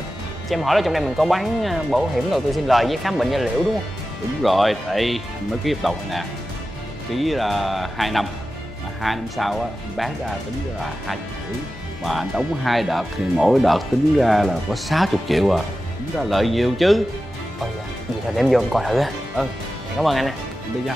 cho em hỏi là trong đây mình có bán à, bảo hiểm đầu tư sinh lời với khám bệnh da liễu đúng không? đúng rồi tại anh mới ký hợp đồng này nè ký là hai năm mà hai năm sau á bán ra tính là hai triệu mà anh đóng hai đợt thì mỗi đợt tính ra là có 60 triệu à tính ra lợi nhiều chứ Ôi dạ, vậy thôi để em vô em coi thử á. Ừ, cảm ơn anh nè. đi nha.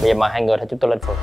Bây giờ mời hai người theo chúng tôi lên phường.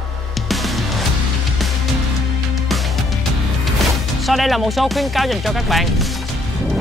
Sau đây là một số khuyến cáo dành cho các bạn.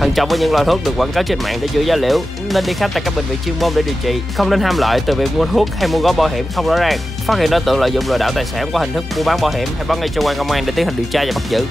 Thận trọng với những loại thuốc được quảng cáo trên mạng để chữa da liễu, nên đi khám tại các bệnh viện chuyên môn để điều trị. Không nên ham lợi từ việc mua thuốc hay mua gói bảo hiểm không rõ ràng. Phát hiện đối tượng lợi dụng lừa đảo tài sản qua hình thức mua bán bảo hiểm hãy báo ngay cho quan công an để tiến hành điều tra và bắt giữ.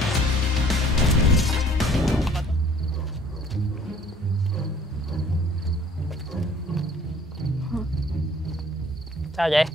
Sao vậy?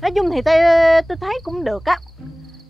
nói chung thì tôi tôi thấy cũng được á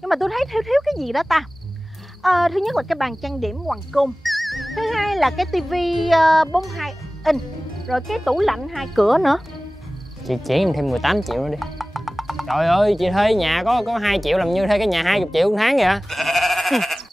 nhưng mà tôi thấy thiếu thiếu cái gì đó ta Ờ, thứ nhất là cái bàn trang điểm hoàng cung thứ là cái tivi uh, 42 inch rồi cái tủ lạnh hai cửa nữa Chị chuyển em thêm 18 triệu nữa đi. Trời ơi, chị thuê nhà có có 2 triệu làm như thuê cái nhà 20 triệu một tháng vậy.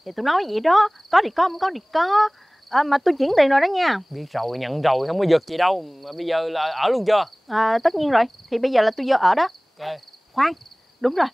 thì tôi nói vậy đó có thì có không có thì có Ờ, mà tôi chuyển tiền rồi đó nha Biết rồi, nhận rồi, không có giật gì đâu. Mà bây giờ là ở luôn chưa? à, tất nhiên rồi thì bây giờ là tôi vô ở đó Ok. khoan đúng rồi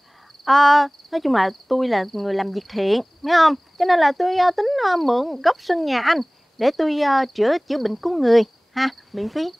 Ờ, nói chung là tôi là người làm việc thiện thấy không cho nên là tôi ờ, tính ờ, mượn góc sân nhà anh để tôi ờ, chữa chữa bệnh cứu người ha miễn phí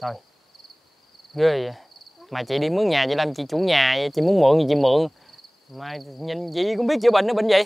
Thôi. Ghê vậy. Mà chị đi mướn nhà chị làm chị chủ nhà vậy, chị muốn mượn thì chị mượn. Mà nhìn chị cũng biết chữa bệnh nó bệnh gì?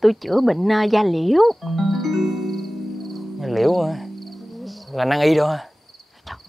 tôi chữa bệnh ờ, da liễu Liễu hả? là năng y đâu hả?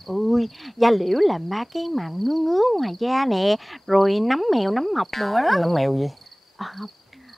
ui da liễu là ba cái mà ngứa ngứa ngoài da nè rồi nấm mèo nấm mọc đồ đó Nấm mèo gì? à,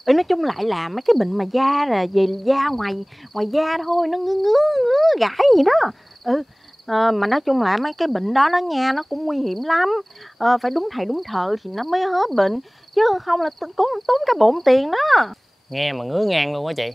ừ, nói chung lại là mấy cái bệnh mà da là về da ngoài ngoài da thôi nó ngứa ngứa ngứa gãi gì đó ừ à, mà nói chung là mấy cái bệnh đó đó nha nó cũng nguy hiểm lắm à, phải đúng thầy đúng thợ thì nó mới hết bệnh chứ không là tốn tốn cả bộn tiền đó Nghe mà ngứa ngang luôn á chị.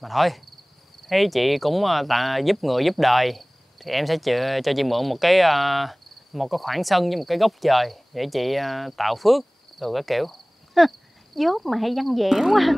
Mà thôi, thấy chị cũng ờ, tạ giúp người giúp đời thì em sẽ cho, cho chị mượn một cái một cái khoảng sân với một cái góc trời để chị tạo phước rồi cái kiểu dốt mà hay văn vẻ quá.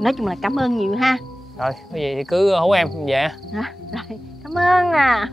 Nói chung là cảm ơn nhiều ha. Rồi, cái gì thì cứ hú em về. Hả? rồi cảm ơn à.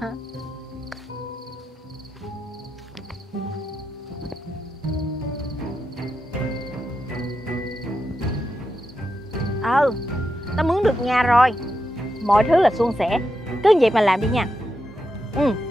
Ừ tao mướn được nhà rồi. Mọi thứ là suôn sẻ. Cứ vậy mà làm đi nha. Ừ Ừ,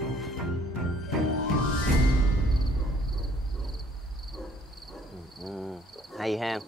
hay ha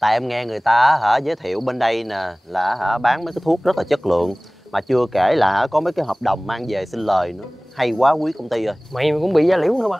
tại em nghe người ta hả giới thiệu bên đây nè là hả bán mấy cái thuốc rất là chất lượng mà chưa kể là hả có mấy cái hợp đồng mang về xin lời nữa hay quá quý công ty ơi Mày cũng bị da liễu nữa mà.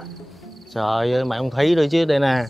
Trời ơi, mày không thấy rồi chứ đây nè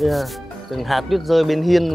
yeah. Từng hạt tuyết rơi bên hiên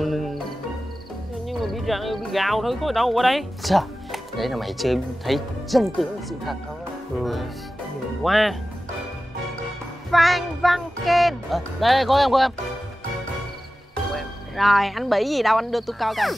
Nhưng mà bị, ra, bị gào thôi, có gì đâu qua đây. Sao? Đấy là mày chưa thấy chân tướng sự thật thôi Ừ. Qua. Phan Văn Ken à, Đây, có em, có em Rồi, anh bị gì đâu, anh đưa tôi coi coi.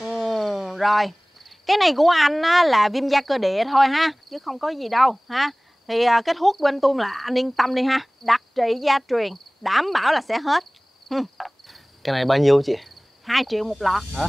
Ừ, Rồi. Cái này của anh á, là viêm da cơ địa thôi ha Chứ không có gì đâu ha. Thì à, cái thuốc bên tôi là anh yên tâm đi ha Đặc trị gia truyền Đảm bảo là sẽ hết. Ừ, Cái này bao nhiêu chị? 2 triệu một lọ. Hả?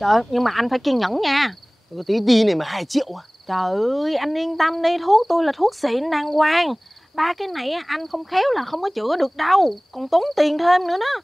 Trời nhưng mà anh phải kiên nhẫn nha. Có tí ti này mà 2 triệu à? Trời ơi, anh yên tâm đi, thuốc tôi là thuốc xịn đàng hoàng Ba cái này anh không khéo là không có chữa được đâu Còn tốn tiền thêm nữa đó.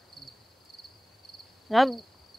Đó,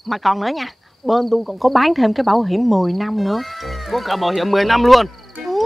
Mà còn nữa nha Bên tôi còn có bán thêm cái bảo hiểm 10 năm nữa. Có cả bảo hiểm 10 năm luôn. Ừ,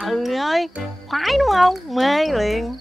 trời ơi khoái đúng không? Mê liền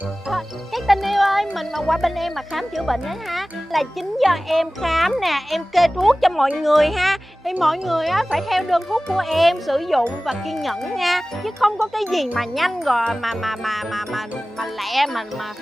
Ờ, Thôi, Các tình yêu ơi, mình mà qua bên em mà khám chữa bệnh á ha Là chính do em khám nè, em kê thuốc cho mọi người ha. Thì mọi người á phải theo đơn thuốc của em sử dụng và kiên nhẫn nha Chứ không có cái gì mà nhanh rồi mà mà mà mà mà mà lẹ mà mà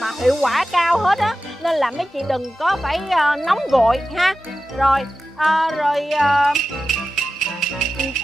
mà hiệu quả cao hết á. Nên là mấy chị đừng có phải uh, nóng vội ha. Rồi, uh, rồi uh,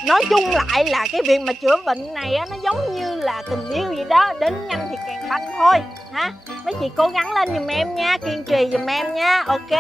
nói chung lại là cái việc mà chữa bệnh này á nó giống như là tình yêu vậy đó. Đến nhanh thì càng banh thôi ha mấy chị cố gắng lên giùm em nha kiên trì giùm em nha ok?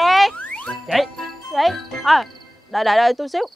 Chị chị ờ đợi đợi đợi tôi xíu.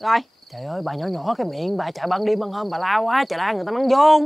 Rồi. Trời ơi bà nhỏ nhỏ cái miệng bà chạy ban đêm ban hôm bà la quá trời la người ta mắng vô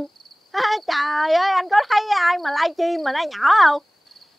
Ha, trời ơi anh có thấy ai mà lai chi mà nó nhỏ không?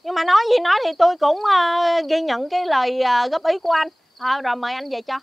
Nhưng mà nói gì nói thì tôi cũng ờ, ghi nhận cái lời ờ, góp ý của anh. Ờ, rồi mời anh về cho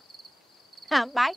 ha bái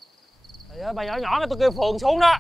trời ơi bà nhỏ nhỏ cái tôi kêu phường xuống đó.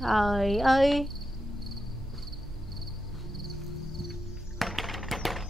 Trời ơi.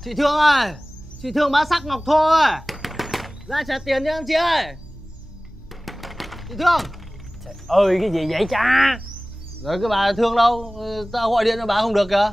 Chị Thương ơi Chị Thương bán sắc ngọc thô ơi. Ra trả tiền cho em chị ơi. Chị Thương. Ơi cái gì vậy cha? Rồi cái bà Thương đâu? Tao gọi điện cho bà không được kìa.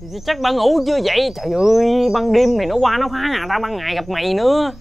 Thì chắc bà ngủ chưa vậy? Trời ơi ban đêm này nó qua nó phá nhà tao ban ngày gặp mày nữa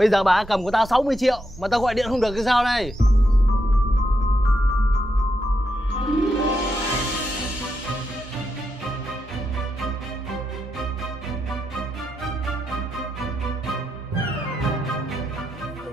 Bây giờ bà cầm của tao 60 triệu Mà tao gọi điện không được thì sao đây?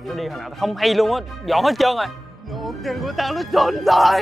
Nó đi hồi nào tao không hay luôn á dọn hết trơn rồi. Đồ tiền của tao nó trốn rồi.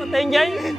Mà tiền gì?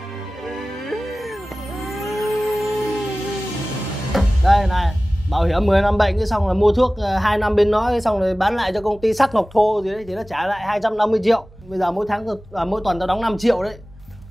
Đây này Bảo hiểm 10 năm bệnh cái xong là mua thuốc 2 năm bên nó cái xong rồi bán lại cho công ty sắc ngọc thô gì đấy thì nó trả lại 250 triệu. Bây giờ mỗi tháng à, mỗi tuần tao đóng 5 triệu đấy.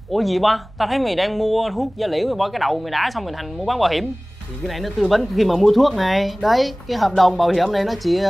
Ủa gì ba? Tao thấy mày đang mua thuốc da liễu rồi bỏ cái đầu mày đã xong mày thành mua bán bảo hiểm. Thì cái này nó tư vấn khi mà mua thuốc này. Đấy cái hợp đồng bảo hiểm này nó chỉ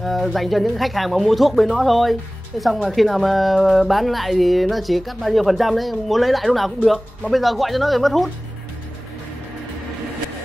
ờ, dành cho những khách hàng mà mua thuốc bên nó thôi. Thế xong là khi nào mà bán lại thì nó chỉ cắt bao nhiêu phần trăm đấy muốn lấy lại lúc nào cũng được. Mà bây giờ gọi cho nó thì mất hút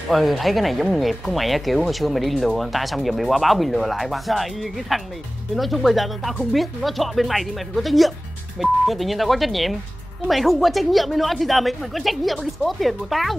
ơi thấy cái này giống nghiệp của mày á kiểu hồi xưa mày đi lừa người ta xong giờ bị quả báo bị lừa lại ba trời cái thằng này thì nói chung bây giờ tao không biết nó chọn bên mày thì mày phải có trách nhiệm. Mày tự nhiên tao có trách nhiệm. Mày không có trách nhiệm với nó thì giờ mày cũng phải có trách nhiệm với cái số tiền của tao.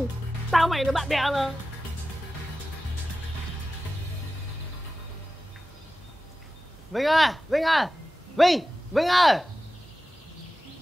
Tao mày là bạn bè mà. Vinh ơi, Vinh ơi Vinh, Vinh ơi.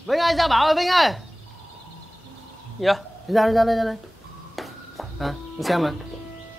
Vinh ơi, ra bảo ơi, Vinh ơi? Gì đó? Ra đây, ra đây, ra đây À, đi xem mà?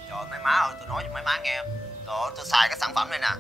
Trời mấy má ơi, tôi nói cho mấy má nghe. Trời tôi xài cái sản phẩm này nè.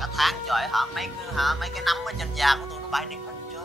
Cả tháng trời hả, mấy cái, hả, mấy cái nấm ở trên da của tôi nó bay điểm hết trơn.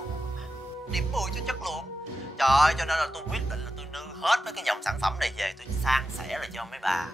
Điểm 10 cho chất lượng. Trời ơi, cho nên là tôi quyết định là tôi đưa hết mấy cái dòng sản phẩm này về Tôi san sẻ lại cho mấy bà.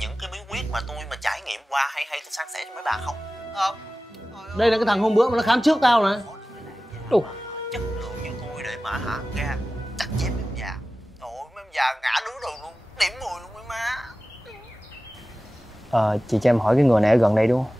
Những cái bí quyết mà tôi mà trải nghiệm qua hay hay tôi san sẻ cho mấy bà không? Không? Đây là cái thằng hôm bữa mà nó khám trước tao nè. Chất lượng như tôi để mà hả? Ra già ngã đứa rồi luôn điểm 10 luôn mấy má ờ chị cho em hỏi cái người này ở gần đây đúng không?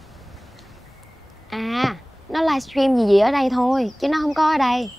À, nó livestream gì gì ở đây thôi Chứ nó không có ở đây.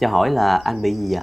Cho hỏi là anh bị gì ạ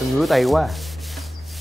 Tôi ngứa tay quá.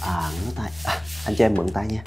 À ngứa tay. À, anh cho em mượn tay nha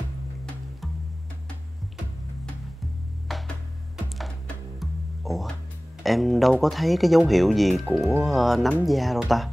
em đâu có thấy cái dấu hiệu gì của ờ, nấm da đâu ta?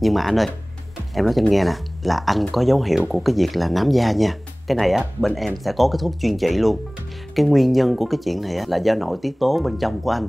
Nhưng mà anh ơi em nói cho anh nghe nè là anh có dấu hiệu của cái việc là nám da nha. Cái này á bên em sẽ có cái thuốc chuyên trị luôn. Cái nguyên nhân của cái chuyện này á là do nội tiết tố bên trong của anh.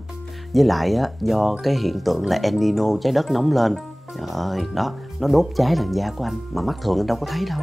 Với lại á do cái hiện tượng là El Nino trái đất nóng lên. Trời ơi đó nó đốt cháy làn da của anh mà mắt thường anh đâu có thấy đâu.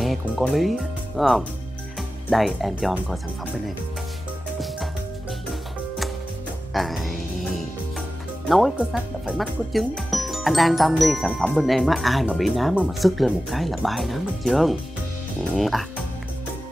Nghe cũng có lý á, đúng không? Đây em cho anh coi sản phẩm bên em à, nói có sách là phải mắt có chứng. Anh an tâm đi sản phẩm bên em á ai mà bị nám á mà sức lên một cái là bay nám hết trơn. Ừ, à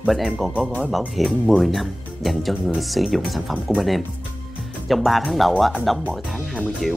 bên em còn có gói bảo hiểm 10 năm dành cho người sử dụng sản phẩm của bên em. Trong 3 tháng đầu á anh đóng mỗi tháng 20 triệu.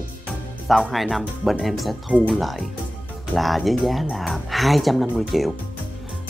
Sau 2 năm bên em sẽ thu lại là với giá là 250 triệu.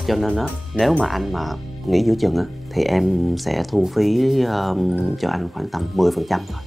Cho nên á nếu mà anh mà nghỉ giữa chừng á thì em sẽ thu phí um, cho anh khoảng tầm 10% thôi.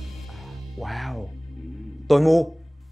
Wow. Tôi mua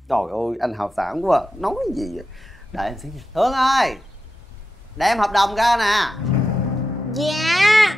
Trời ơi anh hào sản quá Nói gì vậy? Đợi em xíu nha. Thương ơi! Đem hợp đồng ra nè. Dạ.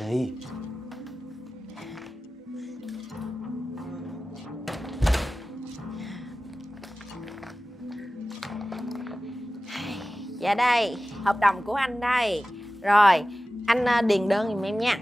Đi. Dạ đây, hợp đồng của anh đây. Rồi, anh à, điền đơn giùm em nha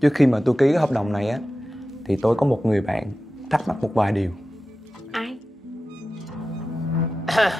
Trước khi mà tôi ký cái hợp đồng này á Thì tôi có một người bạn thắc mắc một vài điều. Ai?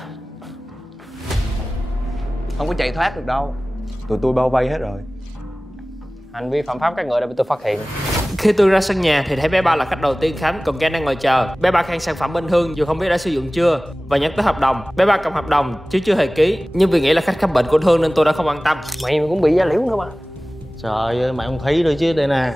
Không có chạy thoát được đâu. Tụi tôi bao vây hết rồi. Hành vi phạm pháp các người đã bị tôi phát hiện. Khi tôi ra sân nhà thì thấy bé ba là khách đầu tiên khám còn Ken đang ngồi chờ. Bé ba khen sản phẩm bình thường dù không biết đã sử dụng chưa và nhắc tới hợp đồng. Bé ba cầm hợp đồng chứ chưa hề ký nhưng vì nghĩ là khách khám bệnh của thương nên tôi đã không quan tâm. Mày cũng bị giá liễu nữa mà Trời ơi, mày không thấy rồi chứ đây nè.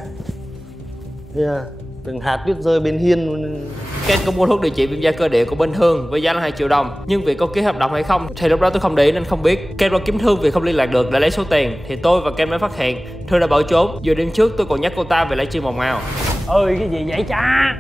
Thấy chưa? Từng hạt tuyết rơi bên hiên Ken có mua thuốc điều trị viêm da cơ địa của bên Hương với giá là 2 triệu đồng Nhưng vì có ký hợp đồng hay không thì lúc đó tôi không để ý nên không biết. Ken qua kiếm Thương vì không liên lạc được để lấy số tiền Thì tôi và Ken mới phát hiện. Thương đã bỏ trốn Vừa đêm trước tôi còn nhắc cô ta về lấy chim màu màu ơi cái gì vậy cha?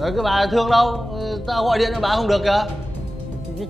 Rồi cái bà thương đâu? Tao gọi điện cho bà không được kìa.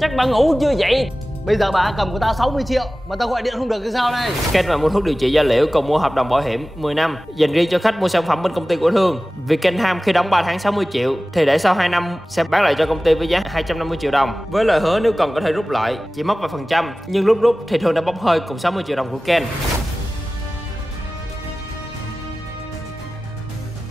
Chắc bà ngủ chưa vậy Bây giờ bà cầm của tao 60 triệu Mà tao gọi điện không được thì sao đây Ken mà mua thuốc điều trị da liễu còn mua hợp đồng bảo hiểm 10 năm dành riêng cho khách mua sản phẩm bên công ty của Thương. Vì Ken ham khi đóng 3 tháng 60 triệu thì để sau 2 năm sẽ bán lại cho công ty với giá 250 triệu đồng. Với lời hứa nếu cần có thể rút lại chỉ mất vài phần trăm nhưng lúc rút thì Thương đã bốc hơi cùng 60 triệu đồng của Ken.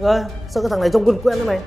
Ơi, sao cái thằng này trông quen quen thế mày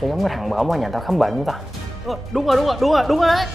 Sao giống cái thằng bữa mà nhà tao khám bệnh của ta? Ờ, Đúng rồi, đúng rồi, đúng rồi, đúng rồi đấy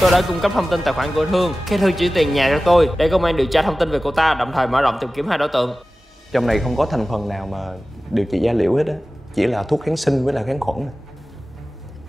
Tôi đã cung cấp thông tin tài khoản của Thương khi Thương chuyển tiền nhà cho tôi để công an điều tra thông tin về cô ta đồng thời mở rộng tìm kiếm hai đối tượng. Trong này không có thành phần nào mà điều trị da liễu hết á Chỉ là thuốc kháng sinh với là kháng khuẩn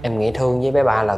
Em nghĩ Thương với bé ba là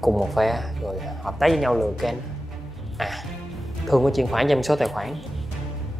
cùng một phe rồi hợp tác với nhau lừa Ken. À, Thương có chuyển khoản cho em số tài khoản.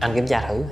Anh kiểm tra thử.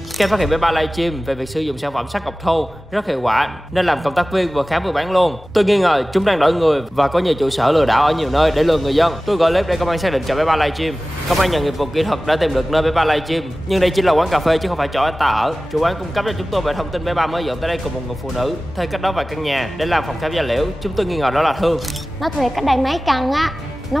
Ken phát hiện bé ba livestream về việc sử dụng sản phẩm sắt cọc thô, rất hiệu quả, nên làm cộng tác viên vừa khám vừa bán luôn. Tôi nghi ngờ chúng đang đổi người và có nhiều trụ sở lừa đảo ở nhiều nơi để lừa người dân. Tôi gọi clip để công an xác định chỗ bé ba livestream. Công an nhận nghiệp vụ kỹ thuật đã tìm được nơi bé ba livestream nhưng đây chỉ là quán cà phê chứ không phải chỗ anh ta ở. Chủ quán cung cấp cho chúng tôi về thông tin bé ba mới dọn tới đây cùng một người phụ nữ thuê cách đó vài căn nhà để làm phòng khám da liễu. Chúng tôi nghi ngờ đó là Thương. Nó thuê cách đây mấy căn á, Nó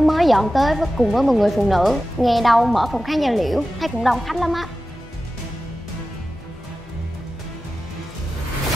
mới dọn tới với cùng với một người phụ nữ, Nghe đâu mở phòng khám da liễu, Thấy cũng đông khách lắm á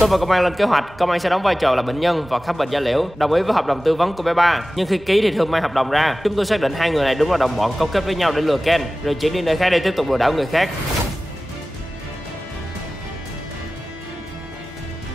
Tôi và công an lên kế hoạch, công an sẽ đóng vai trò là bệnh nhân và khám bệnh da liễu, đồng ý với hợp đồng tư vấn của bé ba. Nhưng khi ký thì Thương mang hợp đồng ra, chúng tôi xác định hai người này đúng là đồng bọn câu kết với nhau để lừa Ken, rồi chuyển đi nơi khác để tiếp tục lừa đảo người khác.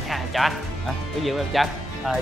À, chào anh. à, có gì không em trai À,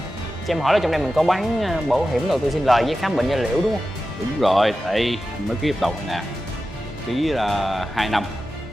cho em hỏi là trong đây mình có bán à, bảo hiểm đầu tư sinh lời với khám bệnh da liễu đúng không? đúng rồi tại anh mới ký hợp đồng này nè ký là hai năm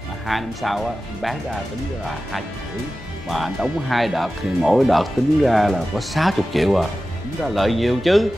mà hai năm sau á bán ra tính là hai triệu mà anh đóng hai đợt thì mỗi đợt tính ra là có 60 triệu à tính ra lợi nhiều chứ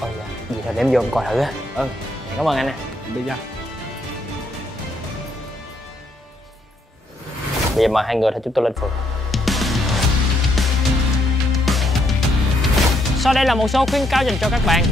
Ôi dạ, gì thôi để em vô em coi thử á. Ừ, cảm ơn anh ạ. đi nha. Bây giờ mời hai người thì chúng tôi lên phường. Sau đây là một số khuyến cáo dành cho các bạn.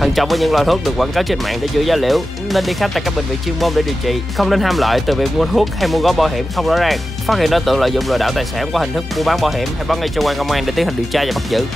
Thận trọng với những loại thuốc được quảng cáo trên mạng để chữa da liễu, nên đi khám tại các bệnh viện chuyên môn để điều trị. Không nên ham lợi từ việc mua thuốc hay mua gói bảo hiểm không rõ ràng. Phát hiện đối tượng lợi dụng lừa đảo tài sản qua hình thức mua bán bảo hiểm hay báo ngay cho quan công an để tiến hành điều tra và bắt giữ.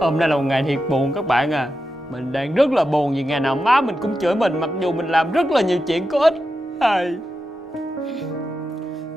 Hôm nay là một ngày thiệt buồn các bạn à Mình đang rất là buồn vì ngày nào má mình cũng chửi mình Mặc dù mình làm rất là nhiều chuyện có ích Ai...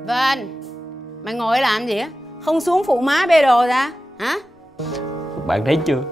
Vân Mày ngồi làm gì á Không xuống phụ má bê đồ ra. Hả? Bạn thấy chưa?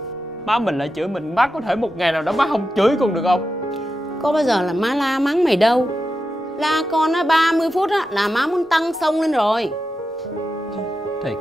Má mình lại chửi mình Má có thể một ngày nào đó má không chửi con được không? Có bao giờ là má la mắng mày đâu. La con á 30 phút á là má muốn tăng sông lên rồi. Thiệt.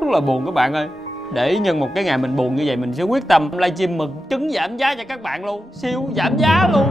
Rất là buồn các bạn ơi. Để nhân một cái ngày mình buồn như vậy mình sẽ quyết tâm livestream mừng trứng giảm giá cho các bạn luôn siêu giảm giá luôn.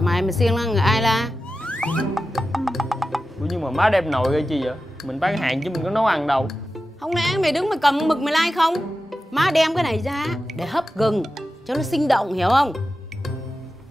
Mày mà siêng lắm người ai la Ủa nhưng mà má đem nồi ra chi vậy? Mình bán hàng chứ mình có nấu ăn đâu. Không lẽ mày đứng mày cầm mực mày like không? Má đem cái này ra để hấp gừng Cho nó sinh động hiểu không?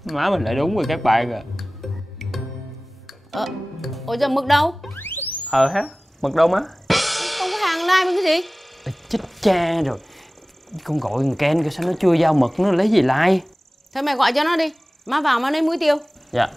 Má mình lại đúng rồi các bạn à Ờ Ủa giờ mực đâu? Ờ ha mực đâu má? Không có hàng like với cái gì. Chết cha rồi. Con gọi thằng Ken coi sao nó chưa giao mực nó lấy gì like? Thôi mày gọi cho nó đi. Má vào má lấy muối tiêu. Dạ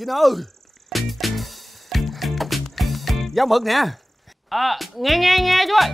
Vinh ơi. Giao mực nè. À, Nghe nghe nghe chú ơi.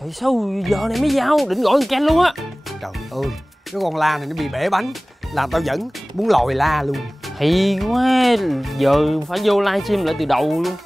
Trời sao giờ này mới giao? Định gọi thằng Ken luôn á. Trời ơi Cái con la này nó bị bể bánh. Làm tao vẫn muốn lòi la luôn. Hay quá Giờ phải vô livestream lại từ đầu luôn.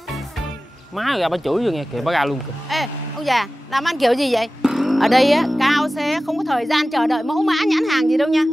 Má ra bà chửi rồi nghe kìa bà ra luôn kìa. Ê ông già làm ăn kiểu gì vậy? Ở đây á cao xe không có thời gian chờ đợi mẫu mã nhãn hàng gì đâu nha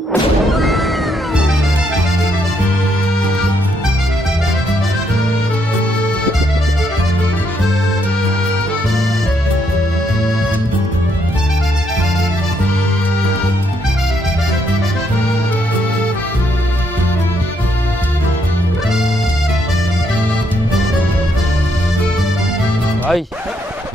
Rồi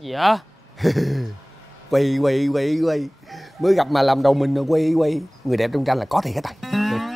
Gì á Quỳ quỳ quỳ quỳ. Mới gặp mà làm đầu mình rồi quỳ quỳ. Người đẹp trong tranh là có thiệt hết tài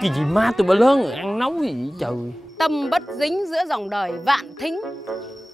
Cái gì má tụi bà lớn ăn nấu gì vậy trời? Tâm bất dính giữa dòng đời vạn thính.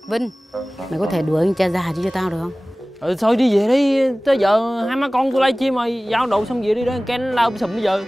Vinh Mày có thể đuổi anh cha già chứ cho tao được không? Ừ thôi đi về đi. Tới giờ hai má con tôi livestream rồi Giao độ xong về đi đó Ken lao sùm bây giờ.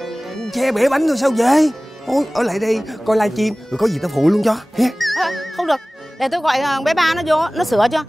Che bể bánh rồi sao về? Thôi ở lại đây coi livestream Rồi có gì tao phụ luôn cho. Ha. à, Không được Để tôi gọi thằng bé ba nó vô Nó sửa cho.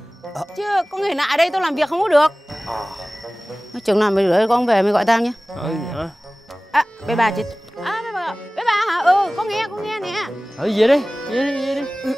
Chứ có người lạ ở đây tôi làm việc không có được. Nói chừng nào mày rửa con về mày gọi tao nhé Ừ hả? À bé ba chị À bé ba, bé ba hả? Ừ có nghe có nghe nè. Ừ về đi Về đi về đi.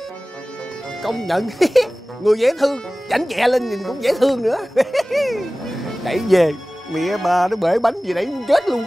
Công nhận. Người dễ thương. Chảnh chẹ lên nhìn cũng dễ thương nữa. Đẩy về. Mẹ bà nó bể bánh gì đẩy chết luôn.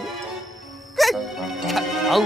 Ừ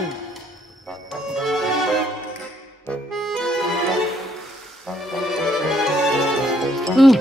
Ừ.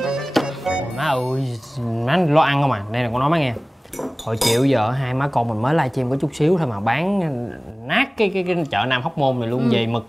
Má ơi Má lo ăn không à? Đây là con nói má nghe. Hồi chiều giờ hai má con mình mới livestream có chút xíu thôi mà bán nát cái cái, cái chợ Nam Hóc Môn này luôn Ừ. về mực.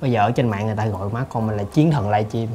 Bây giờ ở trên mạng người ta gọi má con mình là chiến thần livestream.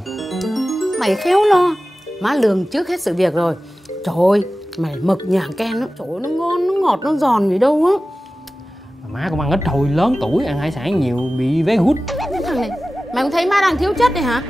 Mày khéo lo. Má lường trước hết sự việc rồi. Trời ơi Mày mực nhà ken nó Trời ơi nó ngon nó ngọt nó giòn gì đâu á. Má cũng ăn ít thôi lớn tuổi ăn hải sản nhiều bị vé hút thằng này Mày không thấy má đang thiếu chất này hả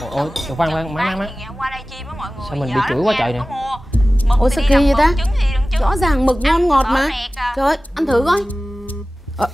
Ôi, ôi khoan khoan má má má Sao mình bị chửi quá trời nè. Ôi sao kỳ vậy ta? Rõ ràng mực ngon ngọt mà. Trời ơi ăn thử coi. Ờ,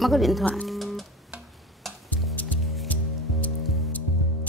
Má có điện thoại.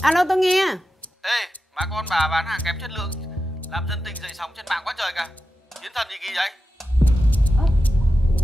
Alo tôi nghe. Ê, má con bà bán hàng kém chất lượng Làm dân tình dậy sóng trên mạng quá trời cả Chiến thần gì kỳ vậy?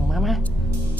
Má má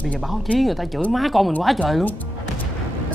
Bây giờ báo chí người ta chửi má con mình quá trời luôn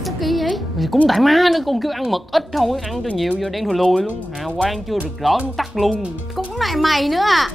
Sao kỳ vậy? Thì cũng tại má nó con kêu ăn mực ít thôi Ăn cho nhiều giờ đen thùi lùi luôn. Hào quang chưa rực rỡ nó tắt luôn. Cũng lại mày nữa à?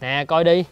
Nè coi đi.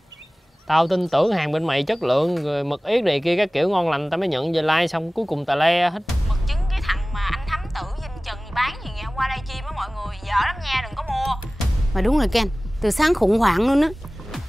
Tao tin tưởng hàng bên mày chất lượng Rồi mực yết này kia các kiểu ngon lành Tao mới nhận về like xong cuối cùng tà le hết. Chứng cái thằng mà anh thám tử dinh chừng bán gì ngày hôm qua livestream á mọi người Dở lắm nha đừng có mua. Mà đúng rồi Ken Từ sáng khủng hoảng luôn á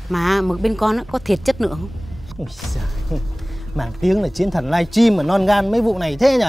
Mà mực bên con á, có thiệt chất lượng không Ôi giời, Mảng tiếng là chiến thần livestream mà non gan mấy vụ này thế nhỉ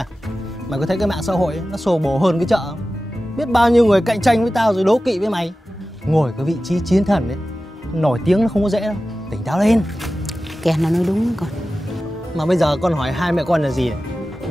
Mày có thấy cái mạng xã hội ấy, nó xô bồ hơn cái chợ không? Biết bao nhiêu người cạnh tranh với tao rồi đố kỵ với mày Ngồi cái vị trí chiến thần ấy Nổi tiếng nó không có dễ đâu Tỉnh táo lên Ken nó nói đúng con Mà bây giờ con hỏi hai mẹ con là gì này?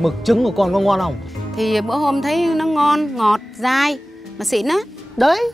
Mực trứng của con có ngon không? Thì bữa hôm thấy nó ngon, ngọt, dai Mà xịn á Đấy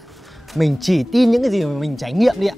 Mình chỉ tin những cái gì mà mình trải nghiệm đi ạ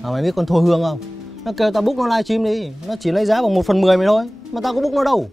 Mà mày biết con Thôi Hương không? Nó kêu tao book nó livestream đi. Nó chỉ lấy giá bằng 1 phần 10 mày thôi. Mà tao có book nó đâu.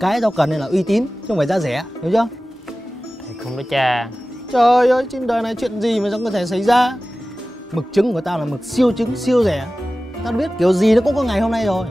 Cái tao cần là uy tín chứ không phải giá rẻ Hiểu chưa? Thì không đó cha. Trời ơi trên đời này chuyện gì mà chẳng có thể xảy ra? Mực trứng của tao là mực siêu trứng siêu rẻ. Tao biết kiểu gì nó cũng có ngày hôm nay rồi.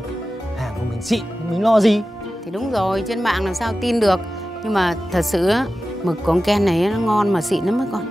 Hàng của mình xịn Mình lo gì? Thì đúng rồi, trên mạng làm sao tin được. Nhưng mà thật sự á Mực con Ken này nó ngon mà xịn lắm á con.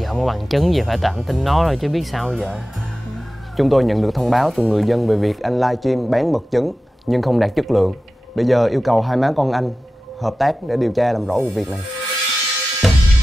Giờ không có bằng chứng gì phải tạm tin nó rồi chứ biết sao giờ Chúng tôi nhận được thông báo từ người dân về việc anh livestream bán mực trứng nhưng không đạt chất lượng. Bây giờ yêu cầu hai má con anh hợp tác để điều tra làm rõ vụ việc này.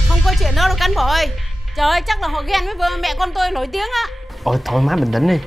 Không có chuyện đó đâu cán bộ ơi Trời ơi chắc là họ ghen với vợ mẹ con tôi nổi tiếng á. Ôi thôi má bình tĩnh đi.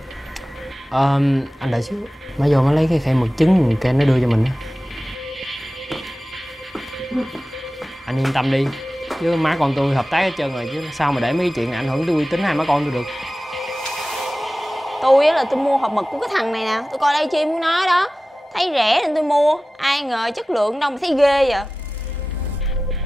Ờ, Anh đợi xíu Má vô má lấy cái khay mực trứng cái nó đưa cho mình á. Anh yên tâm đi Chứ má con tôi hợp tác hết trơn rồi chứ Sao mà để mấy cái chuyện ảnh hưởng tới uy tín hai má con tôi được tôi á là tôi mua hộp mực của cái thằng này nè. Tôi coi livestream của nó đó. Thấy rẻ nên tôi mua. Ai ngờ chất lượng đâu mà thấy ghê vậy.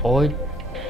Ôi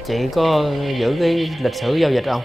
chị có giữ cái lịch sử giao dịch không?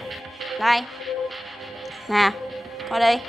Đây. Nè coi đi.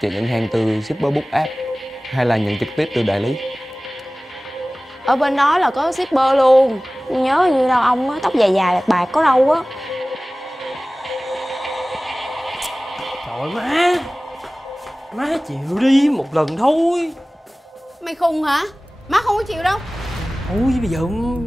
Chị nhận hàng từ shipper book app hay là nhận trực tiếp từ đại lý? ở bên đó là có shipper luôn. Tôi nhớ như đâu ông á tóc dài dài bạc bạc có râu á trời má. Má chịu đi một lần thôi. Mày khùng hả? Má không có chịu đâu. Ôi bây giờ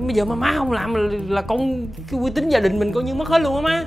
bây giờ mà má không làm là, là con cái uy tín gia đình mình coi như mất hết luôn á má.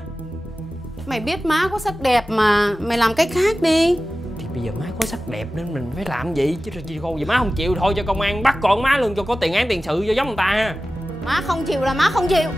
Mày biết má có sắc đẹp mà Mày làm cách khác đi. Thì bây giờ má có sắc đẹp nên mình phải làm vậy chứ gì cô vậy má không chịu thôi cho công an bắt con má luôn cho có tiền án tiền sự cho giống người ta ha. Má không chịu là má không chịu.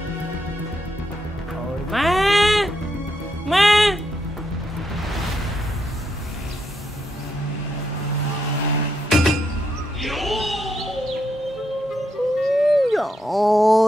Trời má. Má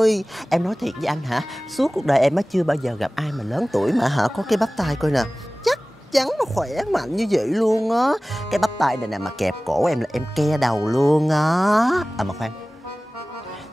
ơi, em nói thiệt với anh hả? Suốt cuộc đời em mới chưa bao giờ gặp ai mà lớn tuổi mà hả có cái bắp tay coi nè. Chắc chắn nó khỏe mạnh như vậy luôn á. Cái bắp tay này nè mà kẹp cổ em là em ke đầu luôn á. À mà khoan.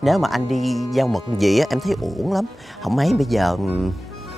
Nếu mà anh đi giao mật gì á em thấy uổng lắm. Không mấy bây giờ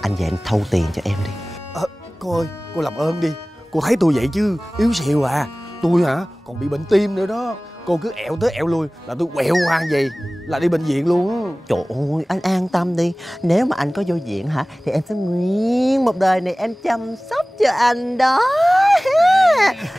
anh về anh thâu tiền cho em đi. Ờ, cô ơi cô làm ơn đi cô thấy tôi vậy chứ yếu xìu à tôi hả còn bị bệnh tim nữa đó cô cứ ẹo tới ẹo lui là tôi quẹo qua gì là đi bệnh viện luôn á. Trời ơi, anh an tâm đi Nếu mà anh có vô viện hả Thì em sẽ nguyên một đời này em chăm sóc cho anh đó.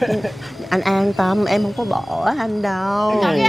Anh an tâm, em không có bỏ anh đâu kìa.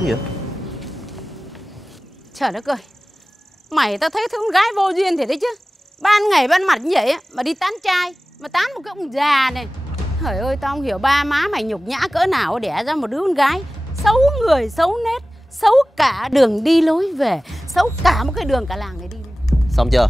Gì vậy? Trời đất ơi Mày tao thấy con gái vô duyên thiệt đấy chứ Ban ngày ban mặt như vậy Mà đi tán trai Mà tán một cái ông già này Trời ơi tao không hiểu ba má mày nhục nhã cỡ nào Đẻ ra một đứa con gái. Xấu người xấu nết Xấu cả đường đi lối về Xấu cả một cái đường cả làng này đi. Xong chưa?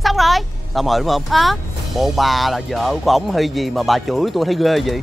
Xong rồi. Xong rồi đúng không? Ờ. Bộ bà là vợ của ổng hay gì mà bà chửi tôi thấy ghê vậy?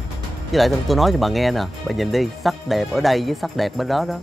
Với lại tôi, tôi nói cho bà nghe nè Bà nhìn đi, sắc đẹp ở đây với sắc đẹp bên đó đó.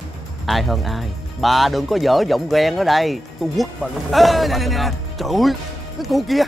Ai hơn ai? Bà đừng có dở giọng ghen ở đây. Tôi quất bà luôn. Ê, nè, nè, nè. trời ơi cái cô kia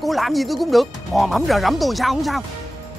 cô làm gì tôi cũng được. Mò mẫm rờ rẫm tôi sao không sao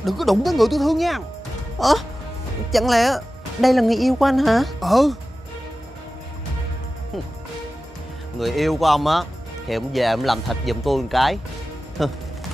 đừng có đụng tới người tôi thương nha. Ơ Chẳng lẽ đây là người yêu của anh hả? Ừ. Người yêu của ông á Thì ông về ông làm thịt giùm tôi một cái.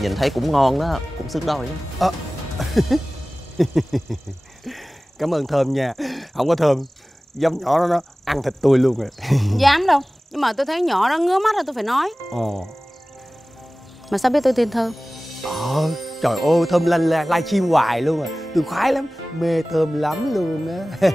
Nhìn thấy cũng ngon đó Cũng xứng đôi đó cảm ơn thơm nha. Không có thơm giống nhỏ đó nó ăn thịt tôi luôn rồi. Dám đâu Nhưng mà tôi thấy nhỏ đó ngứa mắt là tôi phải nói. Ồ. Mà sao biết tôi tên Thơm? Ờ trời ơi thơm lanh la livestream hoài luôn à. Tôi khoái lắm mê thơm lắm luôn á.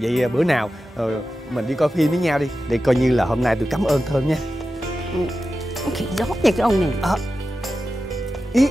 Vậy à, bữa nào ờ, mình đi coi phim với nhau đi để coi như là hôm nay tôi cảm ơn thơm nha. Khỉ giót nha cái ông này? À, ý.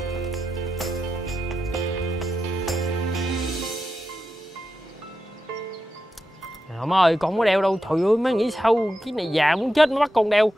Trời má ơi con không có đeo đâu Trời ơi má nghĩ sao? Cái này già muốn chết mới bắt con đeo.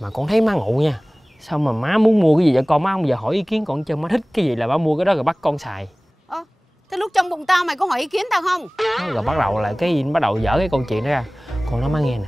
Mà con thấy má ngộ nha Sao mà má muốn mua cái gì vậy? Con má không giờ hỏi ý kiến con chân má thích cái gì là má mua cái đó rồi bắt con xài. Ơ Thế lúc trong bụng tao mày có hỏi ý kiến tao không? Rồi bắt đầu là cái bắt đầu dở cái câu chuyện đó ra. Con nói má nghe nè.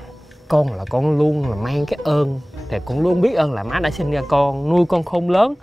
Con là con luôn là mang cái ơn. Thì con luôn biết ơn là má đã sinh ra con nuôi con khôn lớn.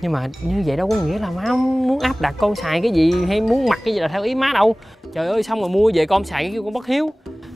Nhưng mà như vậy đâu có nghĩa là má muốn áp đặt con xài cái gì hay muốn mặc cái gì là theo ý má đâu. Trời ơi xong rồi mua về con xài cái kêu con bất hiếu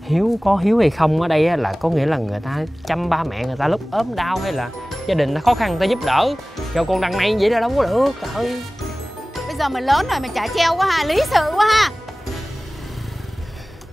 hiếu có hiếu hay không ở đây á, là có nghĩa là người ta chăm ba mẹ người ta lúc ốm đau hay là gia đình nó khó khăn người ta giúp đỡ. Cho con đằng này vậy là đâu có được trời ơi. Bây giờ mày lớn rồi mày trả treo quá ha Lý sự quá ha.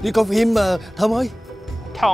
Đi coi phim mà thơm ơi. Trời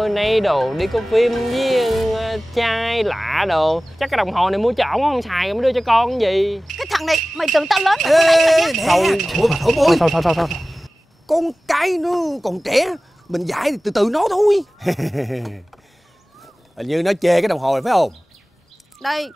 ơi, nay đồ đi coi phim với ờ, trai lạ đồ. Chắc cái đồng hồ này mua cho ổng không xài mới đưa cho con cái gì? Cái thằng này mày tưởng tao lớn mày không lấy mày nhá Thôi, mà ơi. Thôi, thôi, thôi, thôi. Con cái nó còn trẻ mình dạy thì từ từ nó thôi. Hình như nó chê cái đồng hồ này phải không? Đây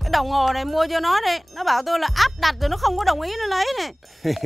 Cái đồng hồ này mua cho nó đi Nó bảo tôi là áp đặt rồi nó không có đồng ý nó lấy này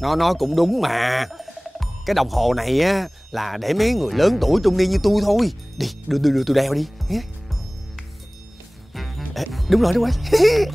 nó nói cũng đúng mà. Cái đồng hồ này á là để mấy người lớn tuổi trung niên như tôi thôi. Đi đưa đưa, đưa tôi đeo đi. Ê, đúng rồi đúng rồi.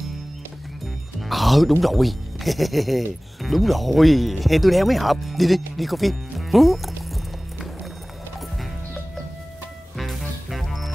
Ờ đúng rồi đúng rồi. Tôi đeo mới hợp. đi đi đi coi phim.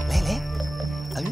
Lẹ lẹ. Ừ.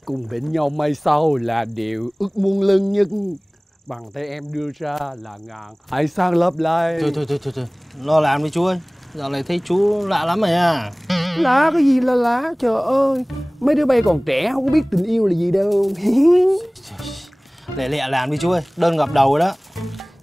Cùng bên nhau mai sau là điều ước muôn lưng nhưng Bằng tay em đưa ra là ngàn. Hãy sang lấp lại. Thôi thôi thôi thôi, thôi. Lo làm đi chú ơi. Dạo này thấy chú lạ lắm rồi nha Lá cái gì là lá trời ơi. Mấy đứa bay còn trẻ không có biết tình yêu là gì đâu. Lẹ lẹ làm đi chú ơi. Đơn gặp đầu rồi đó.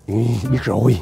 Ừ, Biết rồi.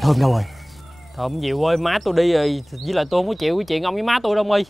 Thơm đâu rồi Thơm gì ơi má tôi đi rồi. Với lại tôi không có chịu cái chuyện ông với má tôi đâu mi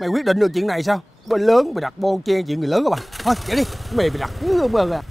Mày quyết định được chuyện này sao Bên lớn mày đặt bon chen chuyện người lớn các bạn Thôi chạy đi Mày mày đặt cứ bơ à.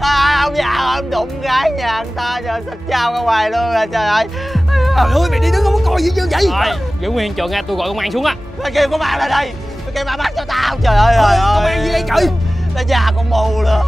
À, ông già ông đụng gái nhà người ta giờ xách dao ra ngoài luôn rồi trời ơi. Trời ơi mày đi đứng không có coi gì chưa vậy? Thôi giữ nguyên chờ nghe tôi gọi công an xuống á. Mày kêu công an lại đây mày kêu bà bắt cho tao trời ơi trời ơi công an gì đây trời? Nó già con mù nữa.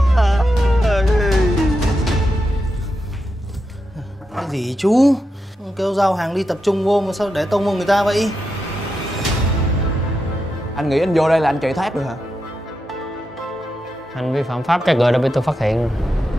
Cái gì chú? Kêu giao hàng đi tập trung vô mà sao để tông vô người ta vậy Anh nghĩ anh vô đây là anh chạy thoát được hả? Hành vi phạm pháp các người đã bị tôi phát hiện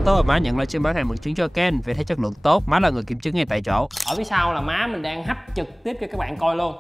Tôi và má nhận lại trên bán hàng bằng chứng cho Ken vì thấy chất lượng tốt, má là người kiểm chứng ngay tại chỗ. Ở phía sau là má mình đang hấp trực tiếp cho các bạn coi luôn.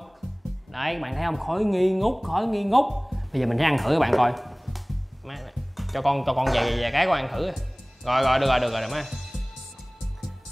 Đây các bạn thấy không? Khói nghi ngút, khói nghi ngút. Bây giờ mình sẽ ăn thử các bạn coi. Má, cho con cho con vài vài cái con ăn thử. Rồi rồi được rồi được rồi, má.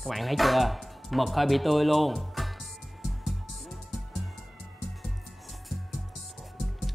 Các bạn thấy chưa? Mực hơi bị tươi luôn.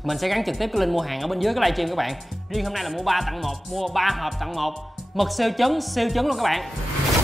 Mình sẽ gắn trực tiếp cái link mua hàng ở bên dưới cái livestream các bạn. Riêng hôm nay là mua 3 tặng 1, mua 3 hộp tặng 1 mực siêu trứng siêu trứng luôn các bạn.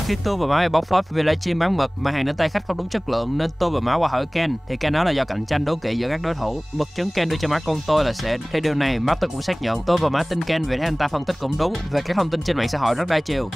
Khi tôi và má bị bóc phốt vì livestream bán mực mà hàng đến tay khách không đúng chất lượng nên tôi và má qua hỏi Ken thì Ken nói là do cạnh tranh đố kỵ giữa các đối thủ. Mực trứng Ken đưa cho má con tôi là sẽ theo điều này má tôi cũng xác nhận. Tôi và má tin Ken vì thấy anh ta phân tích cũng đúng về các thông tin trên mạng xã hội rất đa chiều.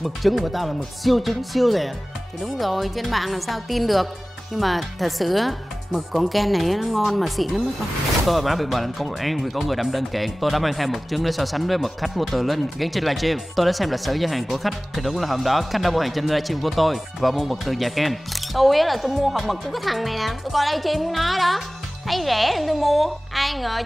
Mực trứng của tao là mực siêu trứng siêu rẻ. Thì đúng rồi trên mạng làm sao tin được nhưng mà thật sự á mực con ken này nó ngon mà xịn lắm á con. Tôi và má bị mời lên công an vì có người đâm đơn kiện. Tôi đã mang theo mực trứng để so sánh với mực khách mua từ linh gắn trên livestream tôi đã xem lịch sử giao hàng của khách. Thì đúng là hôm đó khách đã mua hàng trên livestream của tôi và mua mực từ nhà ken. Tôi á là tôi mua hộp mực của cái thằng này nè. Tôi coi livestream của nó đó. Thấy rẻ nên tôi mua. Ai ngờ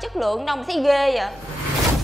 chất lượng đâu mà thấy ghê vậy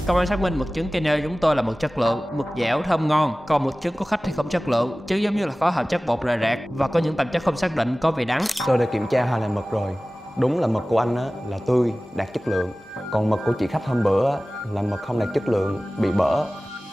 Công an xác minh mực trứng Kenya chúng tôi là mực chất lượng, mực dẻo thơm ngon, còn mực trứng của khách thì không chất lượng. Trứng giống như là có hợp chất bột rời rạc và có những tạp chất không xác định có vị đắng. Tôi đã kiểm tra hai loại mực rồi. Đúng là mực của anh á, là tươi, đạt chất lượng. Còn mực của chị khách hôm bữa á, là mực không đạt chất lượng, bị bở.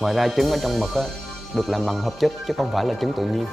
Ngoài ra trứng ở trong mực á, được làm bằng hợp chất chứ không phải là trứng tự nhiên.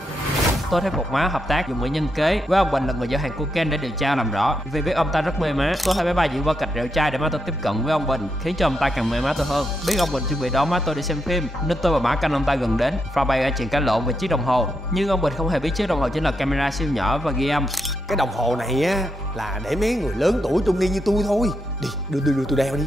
Tôi thấy Phục Má hợp tác dùng mỹ nhân kế với ông Bình là người giao hàng của Ken để điều tra làm rõ. Vì biết ông ta rất mê má, tôi hay máy bay diễn qua cạch rượu chai để má tôi tiếp cận với ông Bình, khiến cho ông ta càng mê má tôi hơn. Biết ông Bình chuẩn bị đón má tôi đi xem phim, nên tôi và má canh ông ta gần đến. Và bày ra chuyện cãi lộn về chiếc đồng hồ. Nhưng ông Bình không hề biết chiếc đồng hồ chính là camera siêu nhỏ và ghi âm. Cái đồng hồ này á là để mấy người lớn tuổi trung niên như tôi thôi. Đi, đưa đưa đưa tôi đeo đi.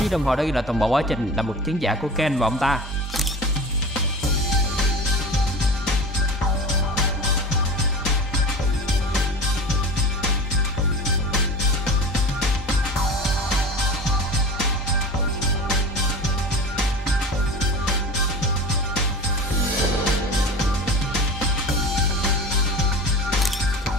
Chiếc đồng hồ đó ghi là toàn bộ quá trình là một chứng giả của Ken và ông ta.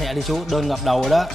Nhẹ đi chú, đơn ngập đầu rồi đó.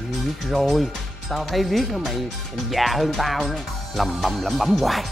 Ừ, Biết rồi Tao thấy viết mày, mày già hơn tao nữa. Lầm bầm lẩm bẩm hoài.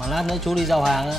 Mà lát nữa chú đi giao hàng á.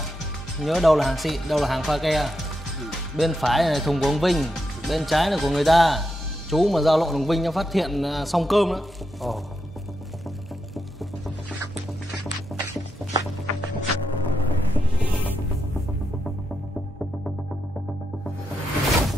Nhớ đâu là hàng xịn, đâu là hàng pha ke. Bên phải này thùng của ông Vinh Bên trái là của người ta. Chú mà giao lộn ông Vinh nó phát hiện à, xong cơm đó. Ồ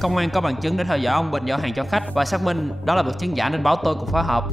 Công an có bằng chứng để theo dõi ông Bình giao hàng cho khách và xác minh đó là vật chứng giả nên báo tôi cùng phối hợp.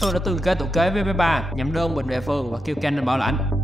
Tôi đã tương kế tụ kế với bé ba nhằm đưa ông Bình về phường và kêu Ken lên bảo lãnh.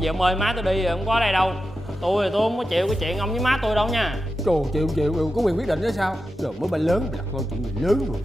Giờ ông ơi má tôi đi rồi không có ở đây đâu. Tôi thì tôi không có chịu cái chuyện ông với má tôi đâu nha. Trời chịu chịu, chịu có quyền quyết định đó sao? Rồi mới bay lớn, đặt lo chuyện người lớn rồi.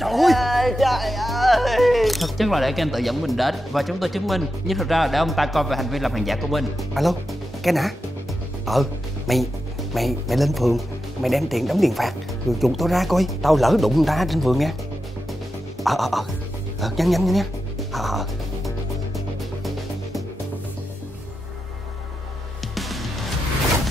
Trời ơi, trời ơi Thực chất là để Ken tự dẫn mình đến và chúng tôi chứng minh. Nhưng thực ra là để ông ta coi về hành vi làm hàng giả của mình. Alo, cái nã. Ờ, mày, mày, mày lên phường Mày đem tiền đóng tiền phạt. Rồi chuột tao ra coi tao lỡ đụng người ta trên vườn nha. Ờ ờ ờ. Ờ nhanh nhanh nhanh nha ờ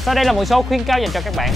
Sau đây là một số khuyên cáo dành cho các bạn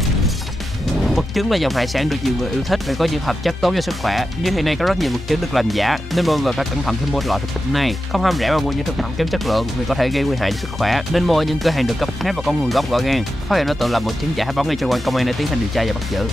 Mật trứng là dòng hải sản được nhiều người yêu thích vì có những hợp chất tốt cho sức khỏe. Nhưng hiện nay có rất nhiều mật trứng được làm giả nên mọi người phải cẩn thận khi mua loại thực phẩm này. Không ham rẻ mà mua những thực phẩm kém chất lượng vì có thể gây nguy hại cho sức khỏe. Nên mua những cửa hàng được cấp phép và có nguồn gốc rõ ràng. Phát hiện đối tượng làm mật trứng giả hãy báo ngay cho quan công an để tiến hành điều tra và bắt giữ.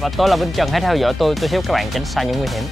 Và tôi là Vinh Trần, hãy theo dõi tôi, tôi sẽ giúp các bạn tránh xa những nguy hiểm